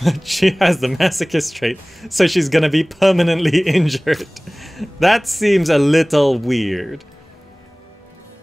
she has the masochist trait, so she's gonna be permanently injured. that seems a little weird.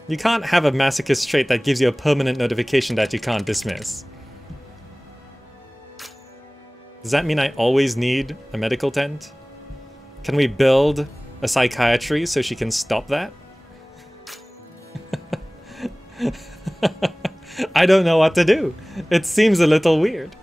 You can't have a masochist trait that gives you a permanent notification that you can't dismiss. Does that mean I always need a medical tent? Can we build a psychiatry so she can stop that? I don't know what to do. It seems a little weird.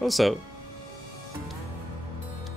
Also,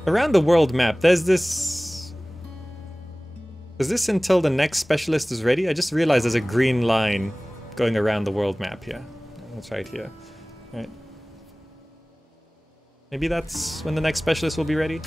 around the world map, there's this... Is this until the next specialist is ready? I just realized there's a green line going around the world map here. That's right here. Right. Maybe that's when the next specialist will be ready?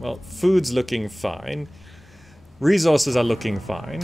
Well, food's looking fine. Resources are looking fine.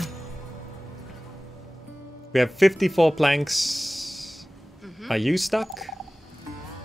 We have 54 planks. Mm-hmm. Are you stuck?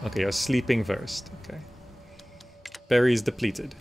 Okay, you're sleeping first. Okay. Berries depleted.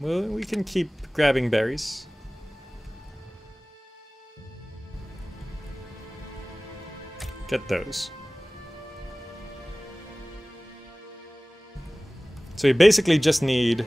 Well, we can keep grabbing berries. Get those. So we basically just need...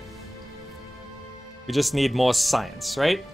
We just need more science, right?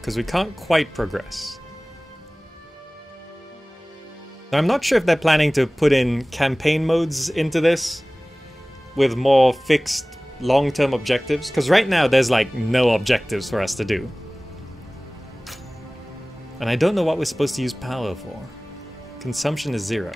Because we can't quite progress. Now, I'm not sure if they're planning to put in campaign modes into this with more fixed long-term objectives. Because right now there's like no objectives for us to do. And I don't know what we're supposed to use power for. Consumption is zero.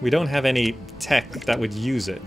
We don't have any tech that would use it.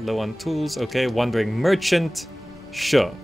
Low on tools, okay. Wandering merchant, sure.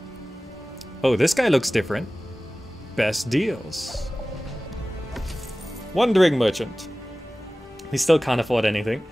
Oh, this guy looks different. Best deals. Wandering merchant. We still can't afford anything.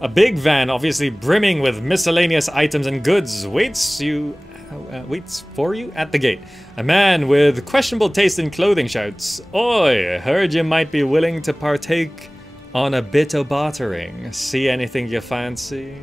A big van, obviously brimming with miscellaneous items and goods, waits you uh, waits for you at the gate. A man with questionable taste in clothing shouts, Oi, heard you might be willing to partake on a bit of bartering. See anything you fancy?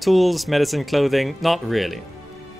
Tools, medicine, clothing, not really.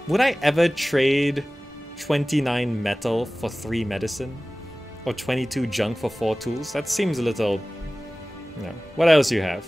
Would I ever trade 29 metal for 3 medicine? Or 22 junk for 4 tools? That seems a little... No. What else you have?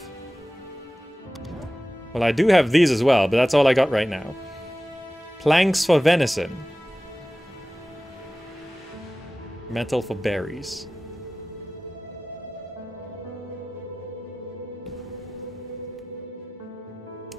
Well, I do have these as well, but that's all I got right now. Planks for venison. Metal for berries.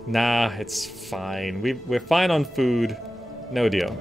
Nah, it's fine. We, we're fine on food. No deal.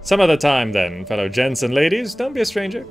Some other time then, fellow gents and ladies. Don't be a stranger.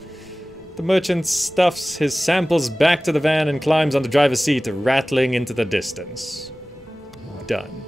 The merchant stuffs his samples back to the van and climbs on the driver's seat, rattling into the distance. Done.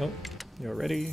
Oh, you're ready.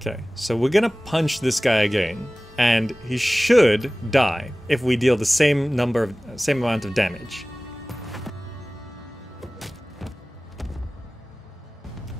Okay, so we're gonna punch this guy again, and he should die if we deal the same number of same amount of damage.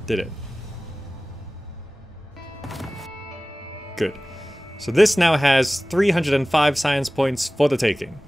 Did it. Good. So this now has 305 science points for the taking.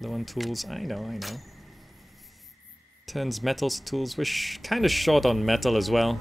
Low on tools, I know, I know. Turns metals tools. We're kind of short on metal as well.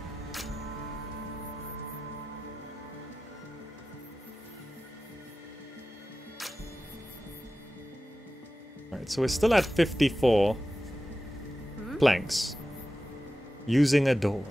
Alright, so we're still at 54 hmm? planks. Using a door.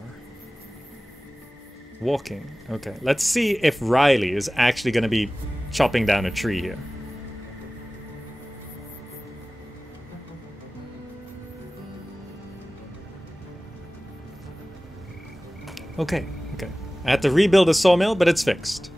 Walking. Okay, let's see if Riley is actually going to be chopping down a tree here. Okay, okay. I had to rebuild a sawmill, but it's fixed.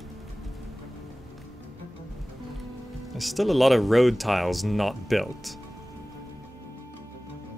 There's still a lot of road tiles not built.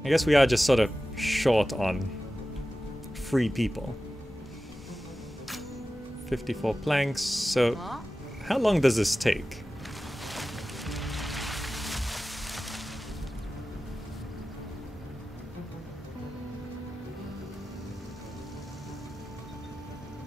I guess we are just sort of short on free people. 54 planks, so how long does this take?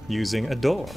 Using a door.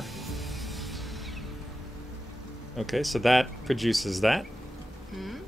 Okay, so that produces that. Hmm?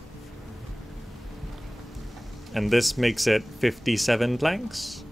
And this makes it 57 planks.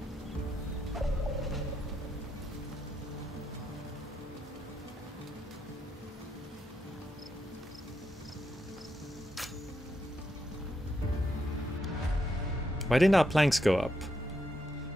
Why didn't our planks go up?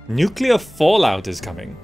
Nuclear fallout is coming.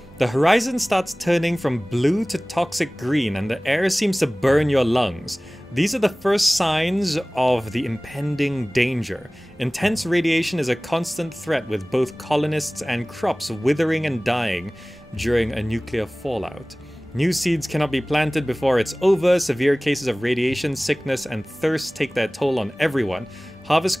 The horizon starts turning from blue to toxic green and the air seems to burn your lungs. These are the first signs of the impending danger. Intense radiation is a constant threat with both colonists and crops withering and dying during a nuclear fallout. New seeds cannot be planted before it's over. Severe cases of radiation, sickness, and thirst take their toll on everyone. Harvest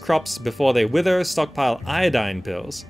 crops before they wither, stockpile iodine pills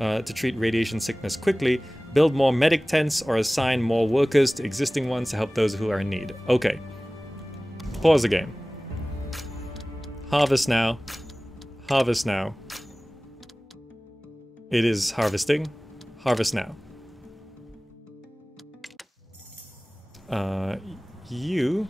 uh, to treat radiation sickness quickly, build more medic tents, or assign more workers to existing ones to help those who are in need. Okay. Pause the game. Harvest now. Harvest now. It is harvesting. Harvest now. Uh, you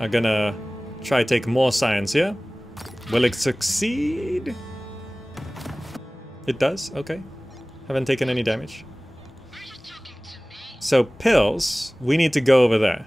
are gonna try take more science here. Will it succeed? It does? Okay. Haven't taken any damage. So pills, we need to go over there.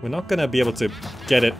We're not gonna be able to get it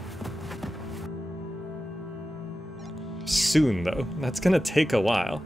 soon though. That's gonna take a while.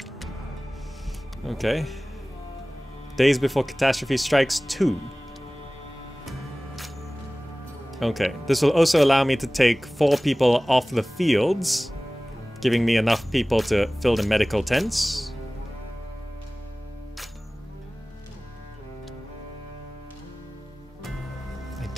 Okay. Days before catastrophe strikes 2. Okay, this will also allow me to take 4 people off the fields, giving me enough people to fill the medical tents.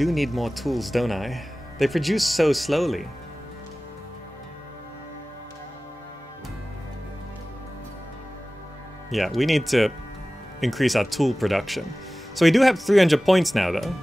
Do need more tools, don't I? They produce so slowly. Yeah, we need to increase our tool production. So we do have 300 points now, though.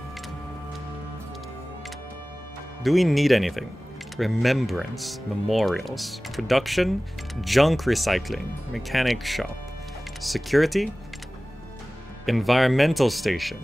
Do we need anything? Remembrance, memorials, production, junk recycling, mechanic shop, security, environmental station.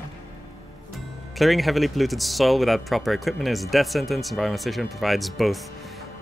Clearing heavily polluted soil without proper equipment is a death sentence. Environmental station provides both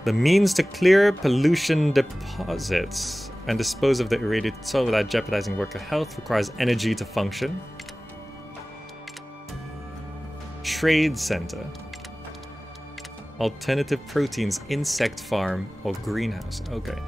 the means to clear pollution deposits and dispose of the irradiated soil without jeopardizing worker health, requires energy to function. Trade center. Alternative proteins, insect farm, or greenhouse. Okay.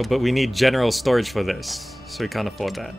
Oh, but we need general storage for this, so we can't afford that.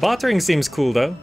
Bartering seems cool though.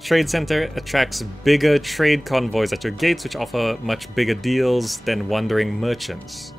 Trade Center attracts bigger trade convoys at your gates, which offer much bigger deals than wandering merchants.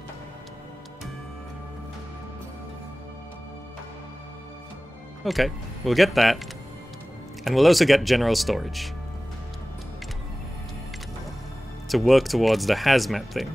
Okay, we'll get that. And we'll also get general storage. To work towards the hazmat thing.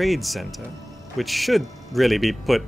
Trade center, which should really be put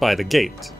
by the gate.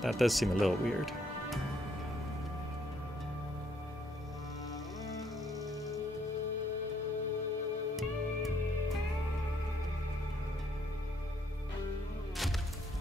That does seem a little weird.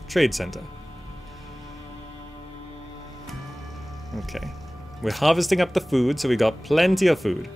Trade center. Okay. We're harvesting up the food, so we got plenty of food.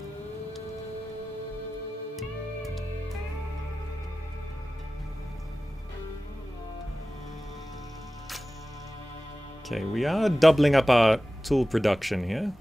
Are doubling up our tool production here.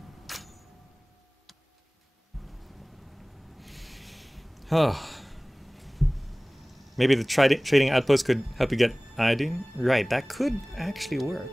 Oh. Maybe the trading outpost could help you get iodine? Right, that could actually work.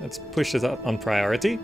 Let's push this up on priority.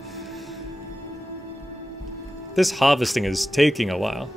This harvesting is taking a while.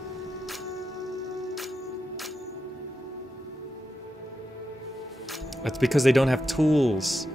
That's because they don't have tools.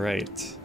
Right.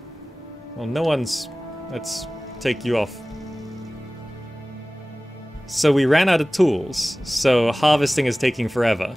Well, no one's... Let's take you off. So we ran out of tools, so harvesting is taking forever.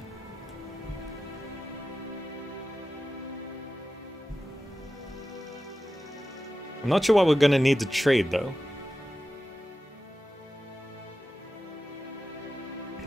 I'm not sure what we're gonna need to trade, though.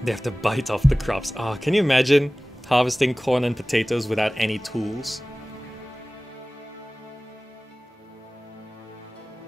They have to bite off the crops. Ah, oh, can you imagine harvesting corn and potatoes without any tools?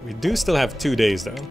We do still have two days though.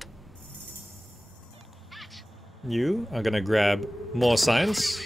You are gonna grab more science.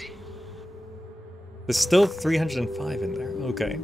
There's still 305 in there. Okay.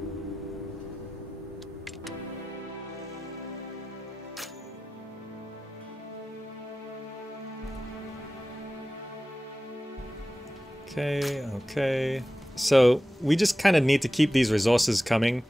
Okay, okay. So we just kind of need to keep these resources coming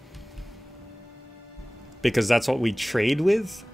because that's what we trade with.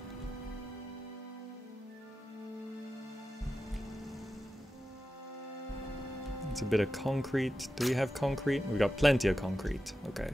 A bit of concrete. Do we have concrete? We got plenty of concrete. Okay.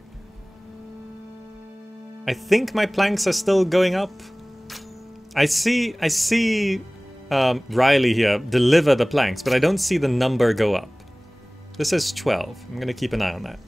I think my planks are still going up. I see I see um, Riley here deliver the planks, but I don't see the number go up. This is 12. I'm going to keep an eye on that.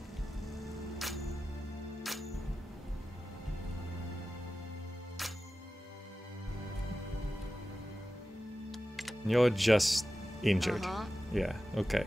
You're just injured. Uh -huh. Yeah, okay.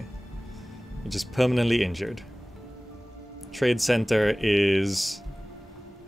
You're just permanently injured. Trade center is...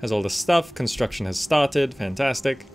has all the stuff. Construction has started. Fantastic.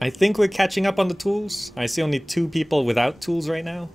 I think we're catching up on the tools. I see only two people without tools right now.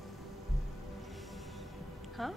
Huh?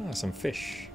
Ah, some fish.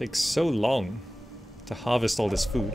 Takes so long to harvest all this food.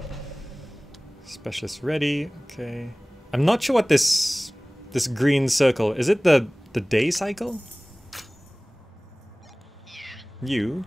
Specialist ready. Okay. I'm not sure what this this green circle. Is it the, the day cycle? You.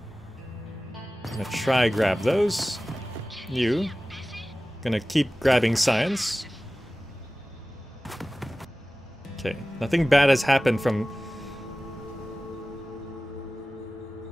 Gonna try grab those. You. Gonna keep grabbing science. Okay, nothing bad has happened from...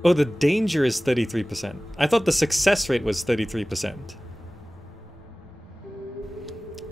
Oh, the danger is 33%. I thought the success rate was 33%.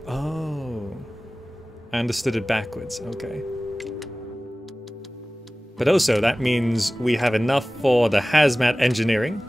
Oh. I understood it backwards. Okay. But also, that means we have enough for the hazmat engineering.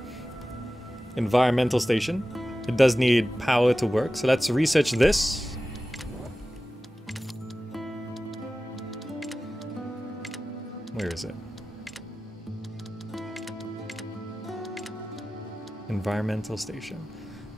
Environmental station. It does need power to work, so let's research this. Where is it? Environmental station.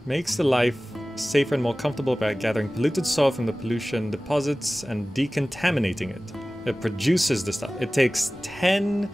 Makes the life safer and more comfortable by gathering polluted soil from the pollution deposits and decontaminating it. It produces the stuff. It takes 10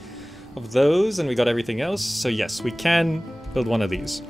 of those and we got everything else. So yes, we can build one of these.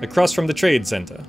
Across from the trade center.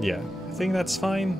Yeah, I think that's fine.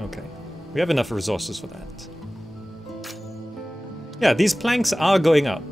Okay. We have enough resources for that. Yeah, these planks are going up.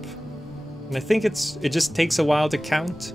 And I think it's it just takes a while to count.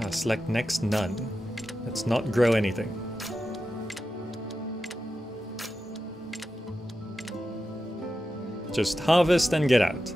Ah, select next none. Let's not grow anything. Just harvest and get out.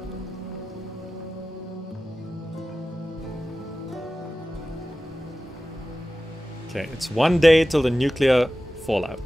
Okay, it's one day till the nuclear fallout.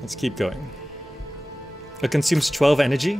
Let's keep going. It consumes 12 energy?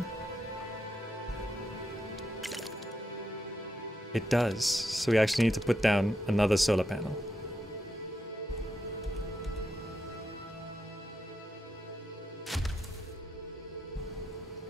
It does. So we actually need to put down another solar panel.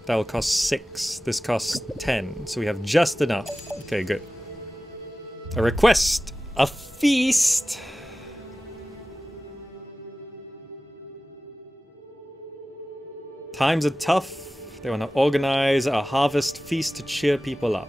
That will cost 6. This costs 10. So we have just enough. Okay, good. A request. A feast. Times are tough. They want to organize a harvest feast to cheer people up.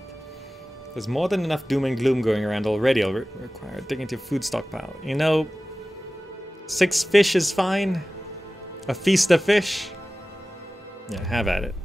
There's more than enough doom and gloom going around already. I'll re require digging into food stockpile. You know, six fish is fine. A feast of fish. Yeah, have at it.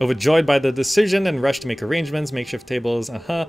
Overjoyed by the decision and rush to make arrangements, makeshift tables, uh-huh.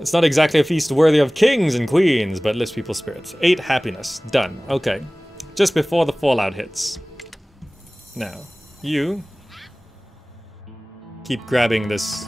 It's not exactly a feast worthy of kings and queens, but lifts people's spirits. Eight happiness. Done. Okay. Just before the fallout hits. Now, you keep grabbing this.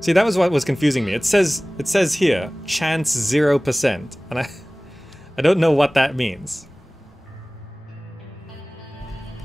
See, that was what was confusing me. It says it says here chance 0%, and I I don't know what that means.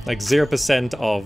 Like 0% of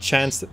chance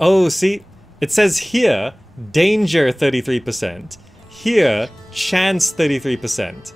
Oh, see, it says here danger 33%. Here chance 33%.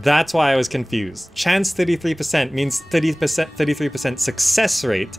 That's why I was confused. Chance 33% means 30%, 33% success rate.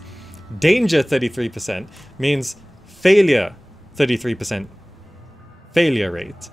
Danger 33% means failure 33% failure rate.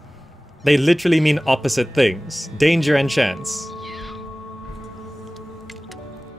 They literally mean opposite things. Danger and chance.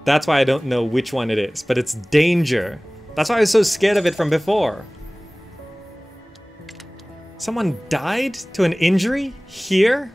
That's why I don't know which one it is, but it's danger. That's why I was so scared of it from before. Someone died to an injury? Here?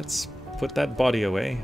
Let's put that body away.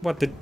What did...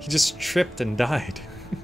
He just tripped and died.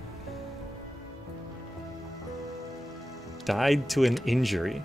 died to an injury.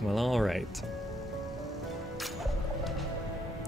Well, alright.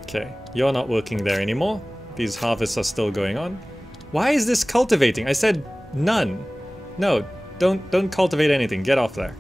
Okay, you're not working there anymore. These harvests are still going on. Why is this cultivating? I said none. No, don't don't cultivate anything. Get off there.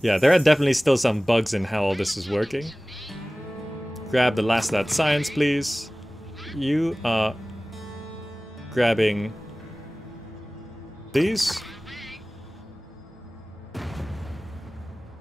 Yeah, there are definitely still some bugs in how all this is working. Grab the last of that science, please. You are grabbing these.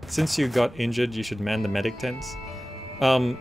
Since you got injured, you should man the medic tents. Um,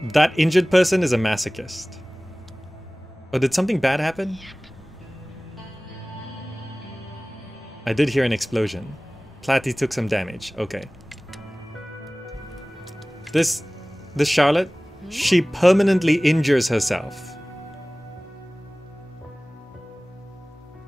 that injured person is a masochist. Oh, did something bad happen? I did hear an explosion. Platy took some damage. Okay. This, this Charlotte, she permanently injures herself.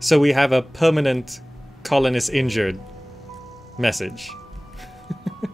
So we have a permanent colonist injured message.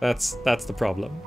that's that's the problem.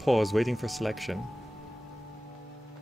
Pause, waiting for selection.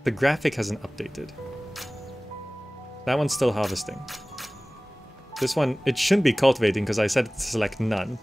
The graphic hasn't updated. That one's still harvesting. This one, it shouldn't be cultivating because I said to select none.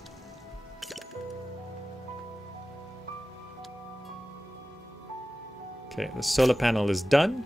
Okay, the solar panel is done.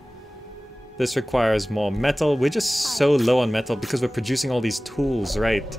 This requires more metal. We're just so low on metal because we're producing all these tools, right?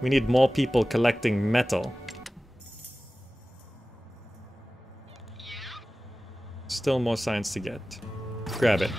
We need more people collecting metal. Still more science to get. Grab it.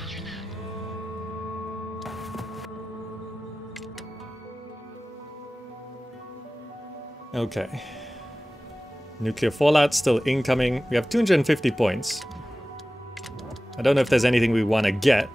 Okay. Nuclear fallout still incoming. We have 250 points. I don't know if there's anything we want to get.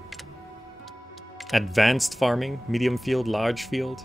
Advanced farming, medium field, large field.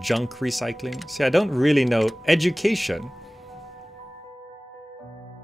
Junk recycling. See, I don't really know. Education.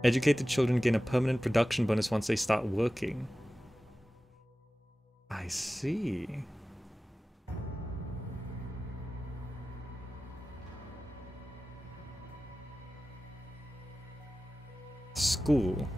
Educated children gain a permanent production bonus once they start working. I see. School.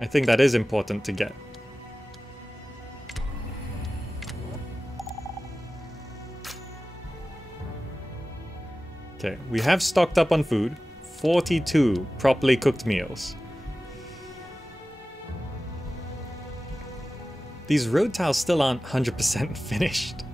I think that is important to get. Okay, we have stocked up on food. 42 properly cooked meals. These road tiles still aren't 100% finished.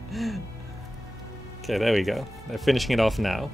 okay, there we go. They're finishing it off now.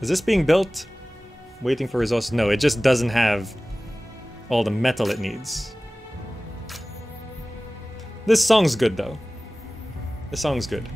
Is this being built? Waiting for resources? No, it just doesn't have all the metal it needs. This song's good though. This song's good.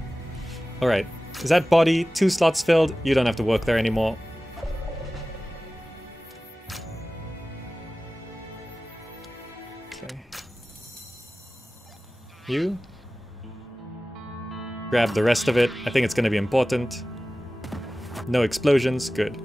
Alright, is that body two slots filled? You don't have to work there anymore. Okay. You? Grab the rest of it. I think it's going to be important. No explosions. Good.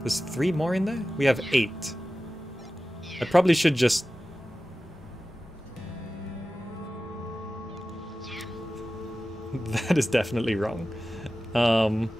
There's three more in there? We have eight. I probably should just... that is definitely wrong. Um,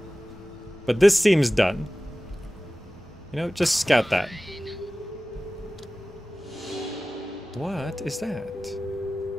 but this seems done. You know, just scout that. What is that?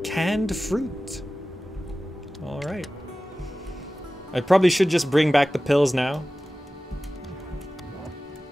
Canned fruit. Alright. I probably should just bring back the pills now.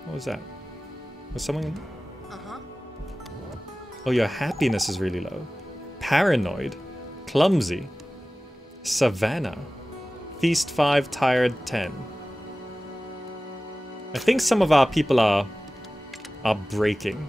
What was that? Was someone... Uh-huh. Oh, your happiness is really low. Paranoid. Clumsy. Savannah. Feast 5, Tired 10. I think some of our people are... are breaking.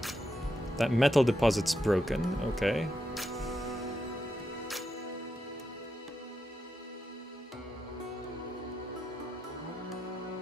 That metal deposit's broken. Okay.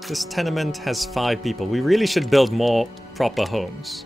This tenement has five people. We really should build more proper homes.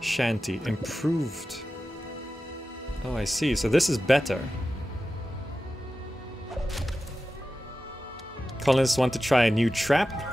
Shanty. Improved. Oh, I see. So this is better. Colonists want to try a new trap.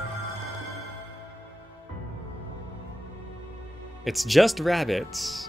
It's just rabbits.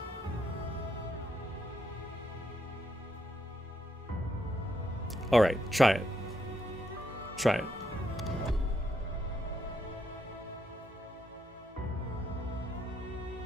Alright, try it. Try it.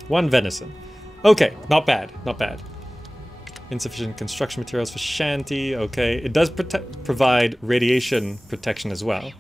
One venison. Okay, not bad, not bad. Insufficient construction materials for shanty, okay. It does provide radiation protection as well.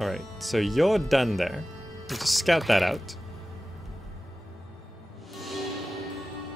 Alright, so you're done there. We'll just scout that out.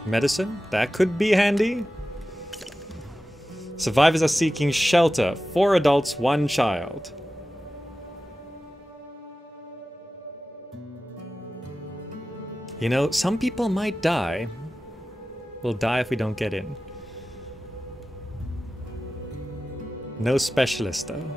Medicine? That could be handy. Survivors are seeking shelter. Four adults, one child. You know, some people might die. We'll die if we don't get in. No specialist, though.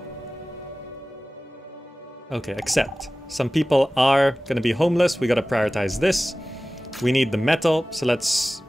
Okay, accept. Some people are going to be homeless. We got to prioritize this. We need the metal, so let's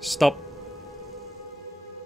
stop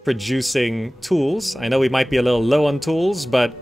producing tools. I know we might be a little low on tools, but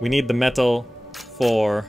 we need the metal for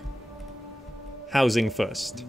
housing first.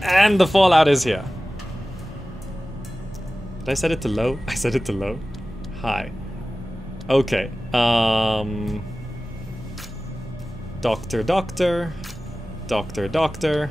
And the fallout is here. Did I set it to low? I set it to low. High. Okay. Um Doctor, doctor. Doctor, doctor.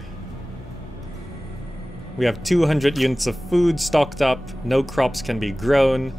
We have 200 units of food stocked up. No crops can be grown.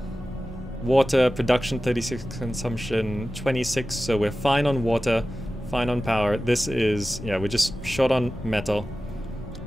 Water production 36, consumption 26. So we're fine on water, fine on power. This is, yeah, we're just short on metal.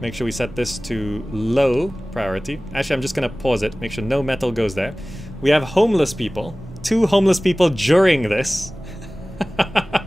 Make sure we set this to low priority. Actually, I'm just gonna pause it. Make sure no metal goes there. We have homeless people. Two homeless people during this.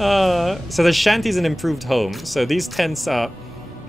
uh, so the shanty's an improved home. So these tents are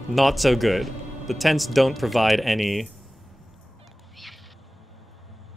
not so good. The tents don't provide any...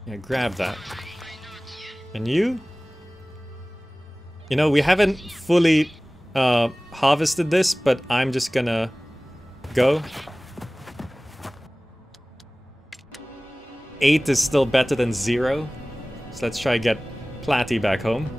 Yeah, grab that. And you? You know, we haven't fully uh, harvested this, but I'm just gonna go. Eight is still better than zero. So let's try to get Platy back home.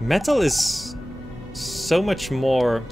Metal is so much more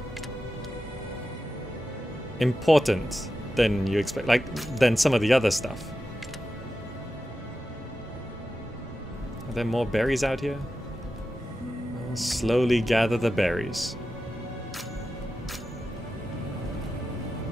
important than you expect, like, than some of the other stuff. Are there more berries out here? Slowly gather the berries.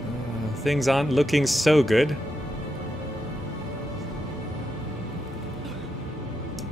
Uh, things aren't looking so good.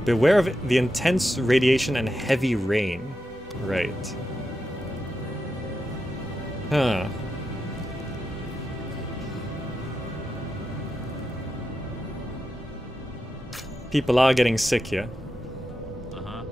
Beware of the intense radiation and heavy rain. Right. Huh. People are getting sick here. Uh-huh.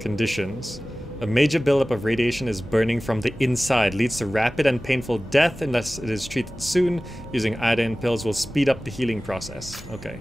Conditions. A major buildup of radiation is burning from the inside, leads to rapid and painful death unless it is treated soon. Using iodine pills will speed up the healing process. Okay.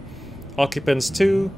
Occupants 2.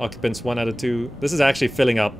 Occupants 1 out of 2. This is actually filling up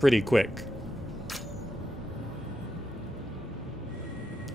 pretty quick.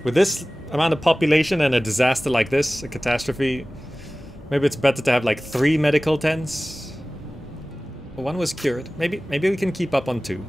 With this amount of population and a disaster like this, a catastrophe, maybe it's better to have like three medical tents. One was cured. Maybe maybe we can keep up on two.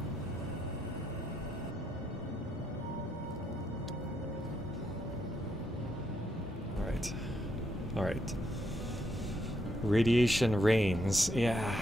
Alright. Alright. Radiation rains. Yeah.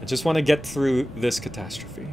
I just want to get through this catastrophe.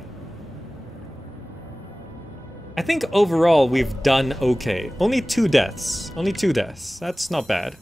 I think overall we've done okay. Only two deaths. Only two deaths. That's not bad.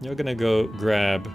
You're gonna go grab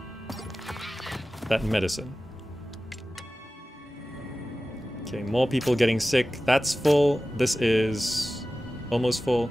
that medicine. Okay, more people getting sick. That's full. This is almost full.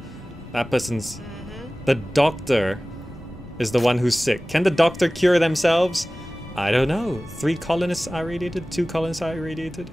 That person's... The doctor is the one who's sick. Can the doctor cure themselves? I don't know. Three colonists are irradiated? Two colonists are irradiated?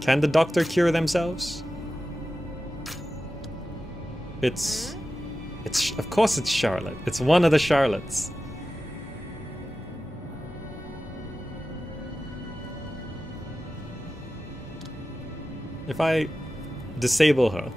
Can the doctor cure themselves? It's... It's... Of course it's Charlotte. It's one of the Charlottes. If I disable her...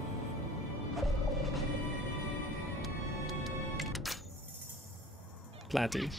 Platy.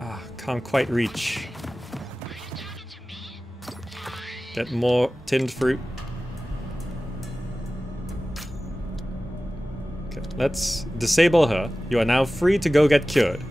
Ah, can't quite reach. Get more tinned fruit. Okay, let's disable her. You are now free to go get cured.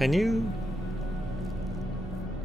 Can you?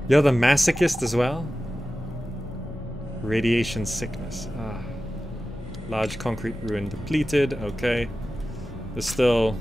You're the masochist as well? Radiation sickness. Ah. Large concrete ruin depleted. Okay. There's still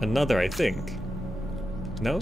another, I think. No?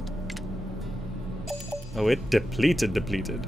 Oh, it depleted, depleted.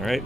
Alright.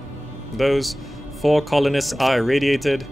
Those four colonists are irradiated.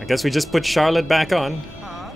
I guess we just put Charlotte back on. Huh?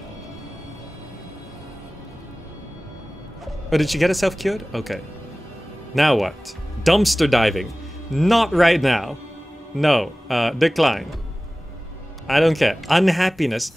Oh, did she get herself cured? Okay. Now what? Dumpster diving. Not right now. No. Uh, decline. I don't care. Unhappiness.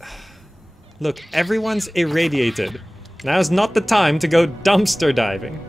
Look, everyone's irradiated. Now's not the time to go dumpster diving.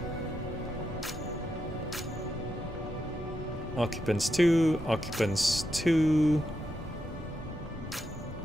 Occupants 2, occupants 2,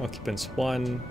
occupants 1.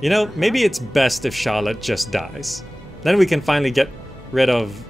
You know, maybe it's best if Charlotte just dies. Then we can finally get rid of...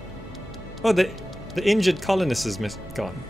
Oh, the, the injured colonist is gone.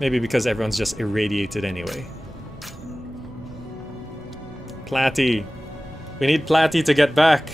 Maybe because everyone's just irradiated anyway. Platy. We need Platy to get back.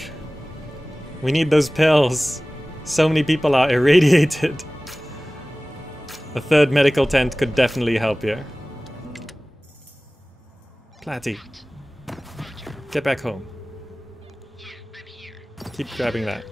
We need those pills. So many people are irradiated. A third medical tent could definitely help here. Platy. Get back home. Keep grabbing that.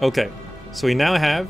Okay, so we now have...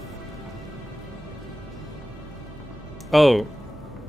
Oh,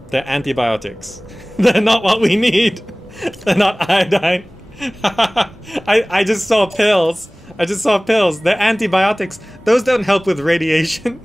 they're antibiotics. they're not what we need. they're not iodine. I, I just saw pills. I just saw pills. They're antibiotics. Those don't help with radiation.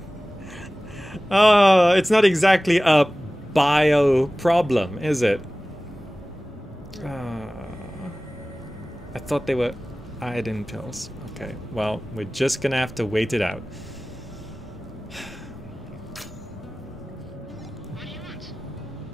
oh, it's not exactly a bio problem, is it? Uh, I thought they were iodine pills. Okay, well, we're just gonna have to wait it out.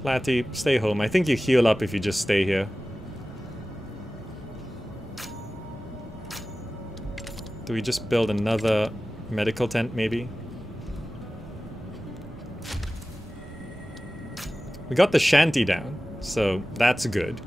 Platy, stay home. I think you heal up if you just stay here. Do we just build another medical tent, maybe? We got the shanty down, so that's good.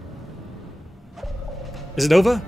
Is it over?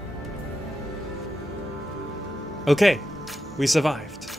Okay, we survived.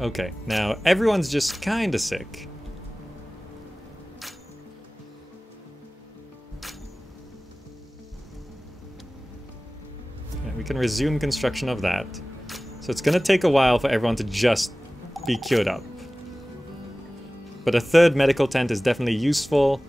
Okay, now everyone's just kinda sick. we can resume construction of that. So it's gonna take a while for everyone to just be cured up. But a third medical tent is definitely useful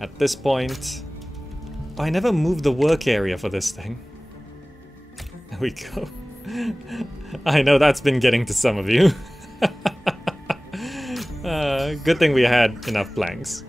at this point. Oh, I never moved the work area for this thing. There we go. I know that's been getting to some of you. uh, good thing we had enough planks.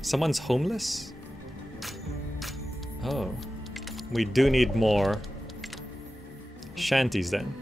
Someone's homeless? Oh. We do need more shanties then.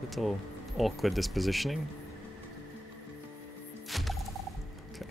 Little awkward this positioning. Okay.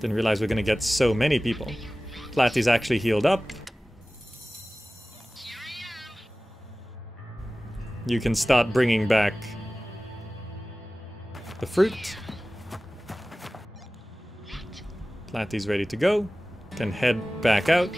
Didn't realize we're gonna get so many people. Platy's actually healed up. You can start bringing back the fruit. Platy's ready to go. Can head back out.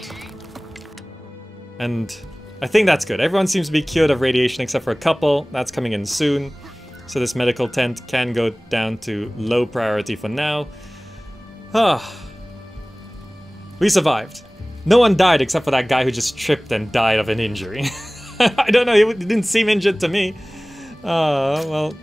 And I think that's good. Everyone seems to be cured of radiation except for a couple. That's coming in soon. So this medical tent can go down to low priority for now. Ah. We survived. No one died except for that guy who just tripped and died of an injury. I don't know, he didn't seem injured to me. Uh, well,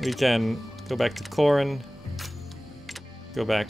we can go back to corn. Go back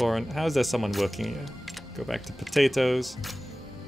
to corn. How is there someone working here? Go back to potatoes.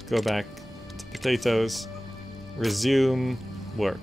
Go back to potatoes, resume work.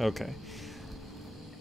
Okay.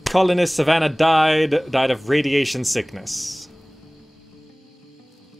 Colonist Savannah died, died of radiation sickness.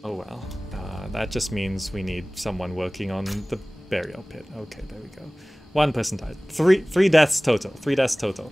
Oh well. Uh, that just means we need someone working on the burial pit. Okay, there we go. One person died. Three, three deaths total. Three deaths total.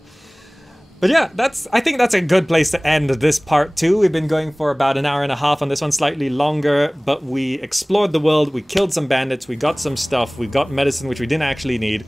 But yeah, that's I think that's a good place to end this part two. We've been going for about an hour and a half on this one, slightly longer, but we explored the world, we killed some bandits, we got some stuff, we got medicine which we didn't actually need.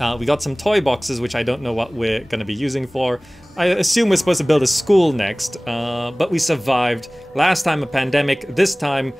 Uh, we got some toy boxes, which I don't know what we're going to be using for. I assume we're supposed to build a school next, uh, but we survived. Last time a pandemic, this time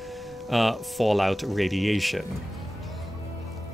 uh, fallout radiation.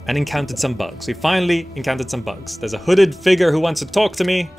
And encountered some bugs. We finally encountered some bugs. There's a hooded figure who wants to talk to me.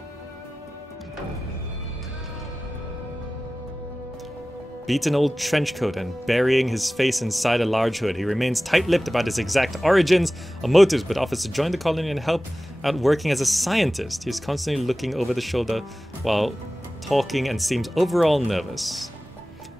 Beaten old trench coat and burying his face inside a large hood. He remains tight-lipped about his exact origins or motives, but offers to join the colony and help out working as a scientist. He's constantly looking over the shoulder while talking and seems overall nervous.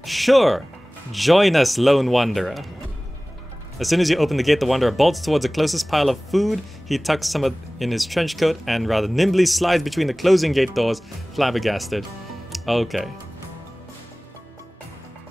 Sure, join us, Lone Wanderer. As soon as you open the gate, the wanderer bolts towards the closest pile of food. He tucks some in his trench coat and rather nimbly slides between the closing gate doors, flabbergasted. Okay.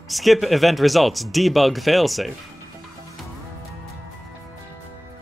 Skip event results. Debug failsafe.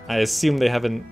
I assume they haven't...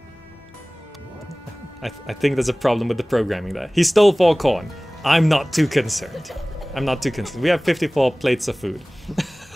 I, th I think there's a problem with the programming there. He stole four corn. I'm not too concerned. I'm not too concerned. We have 54 plates of food.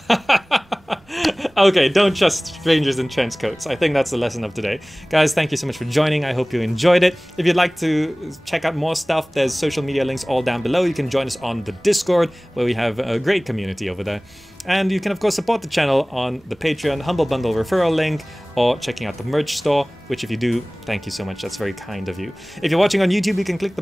okay, don't trust strangers in trench coats. I think that's the lesson of today. Guys, thank you so much for joining. I hope you enjoyed it. If you'd like to check out more stuff, there's social media links all down below. You can join us on the Discord, where we have a great community over there. And you can, of course, support the channel on the Patreon Humble Bundle referral link or checking out the merch store, which if you do, thank you so much. That's very kind of you. If you're watching on YouTube, you can click the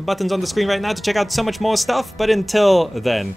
buttons on the screen right now to check out so much more stuff. But until then,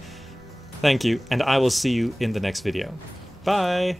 thank you, and I will see you in the next video. Bye!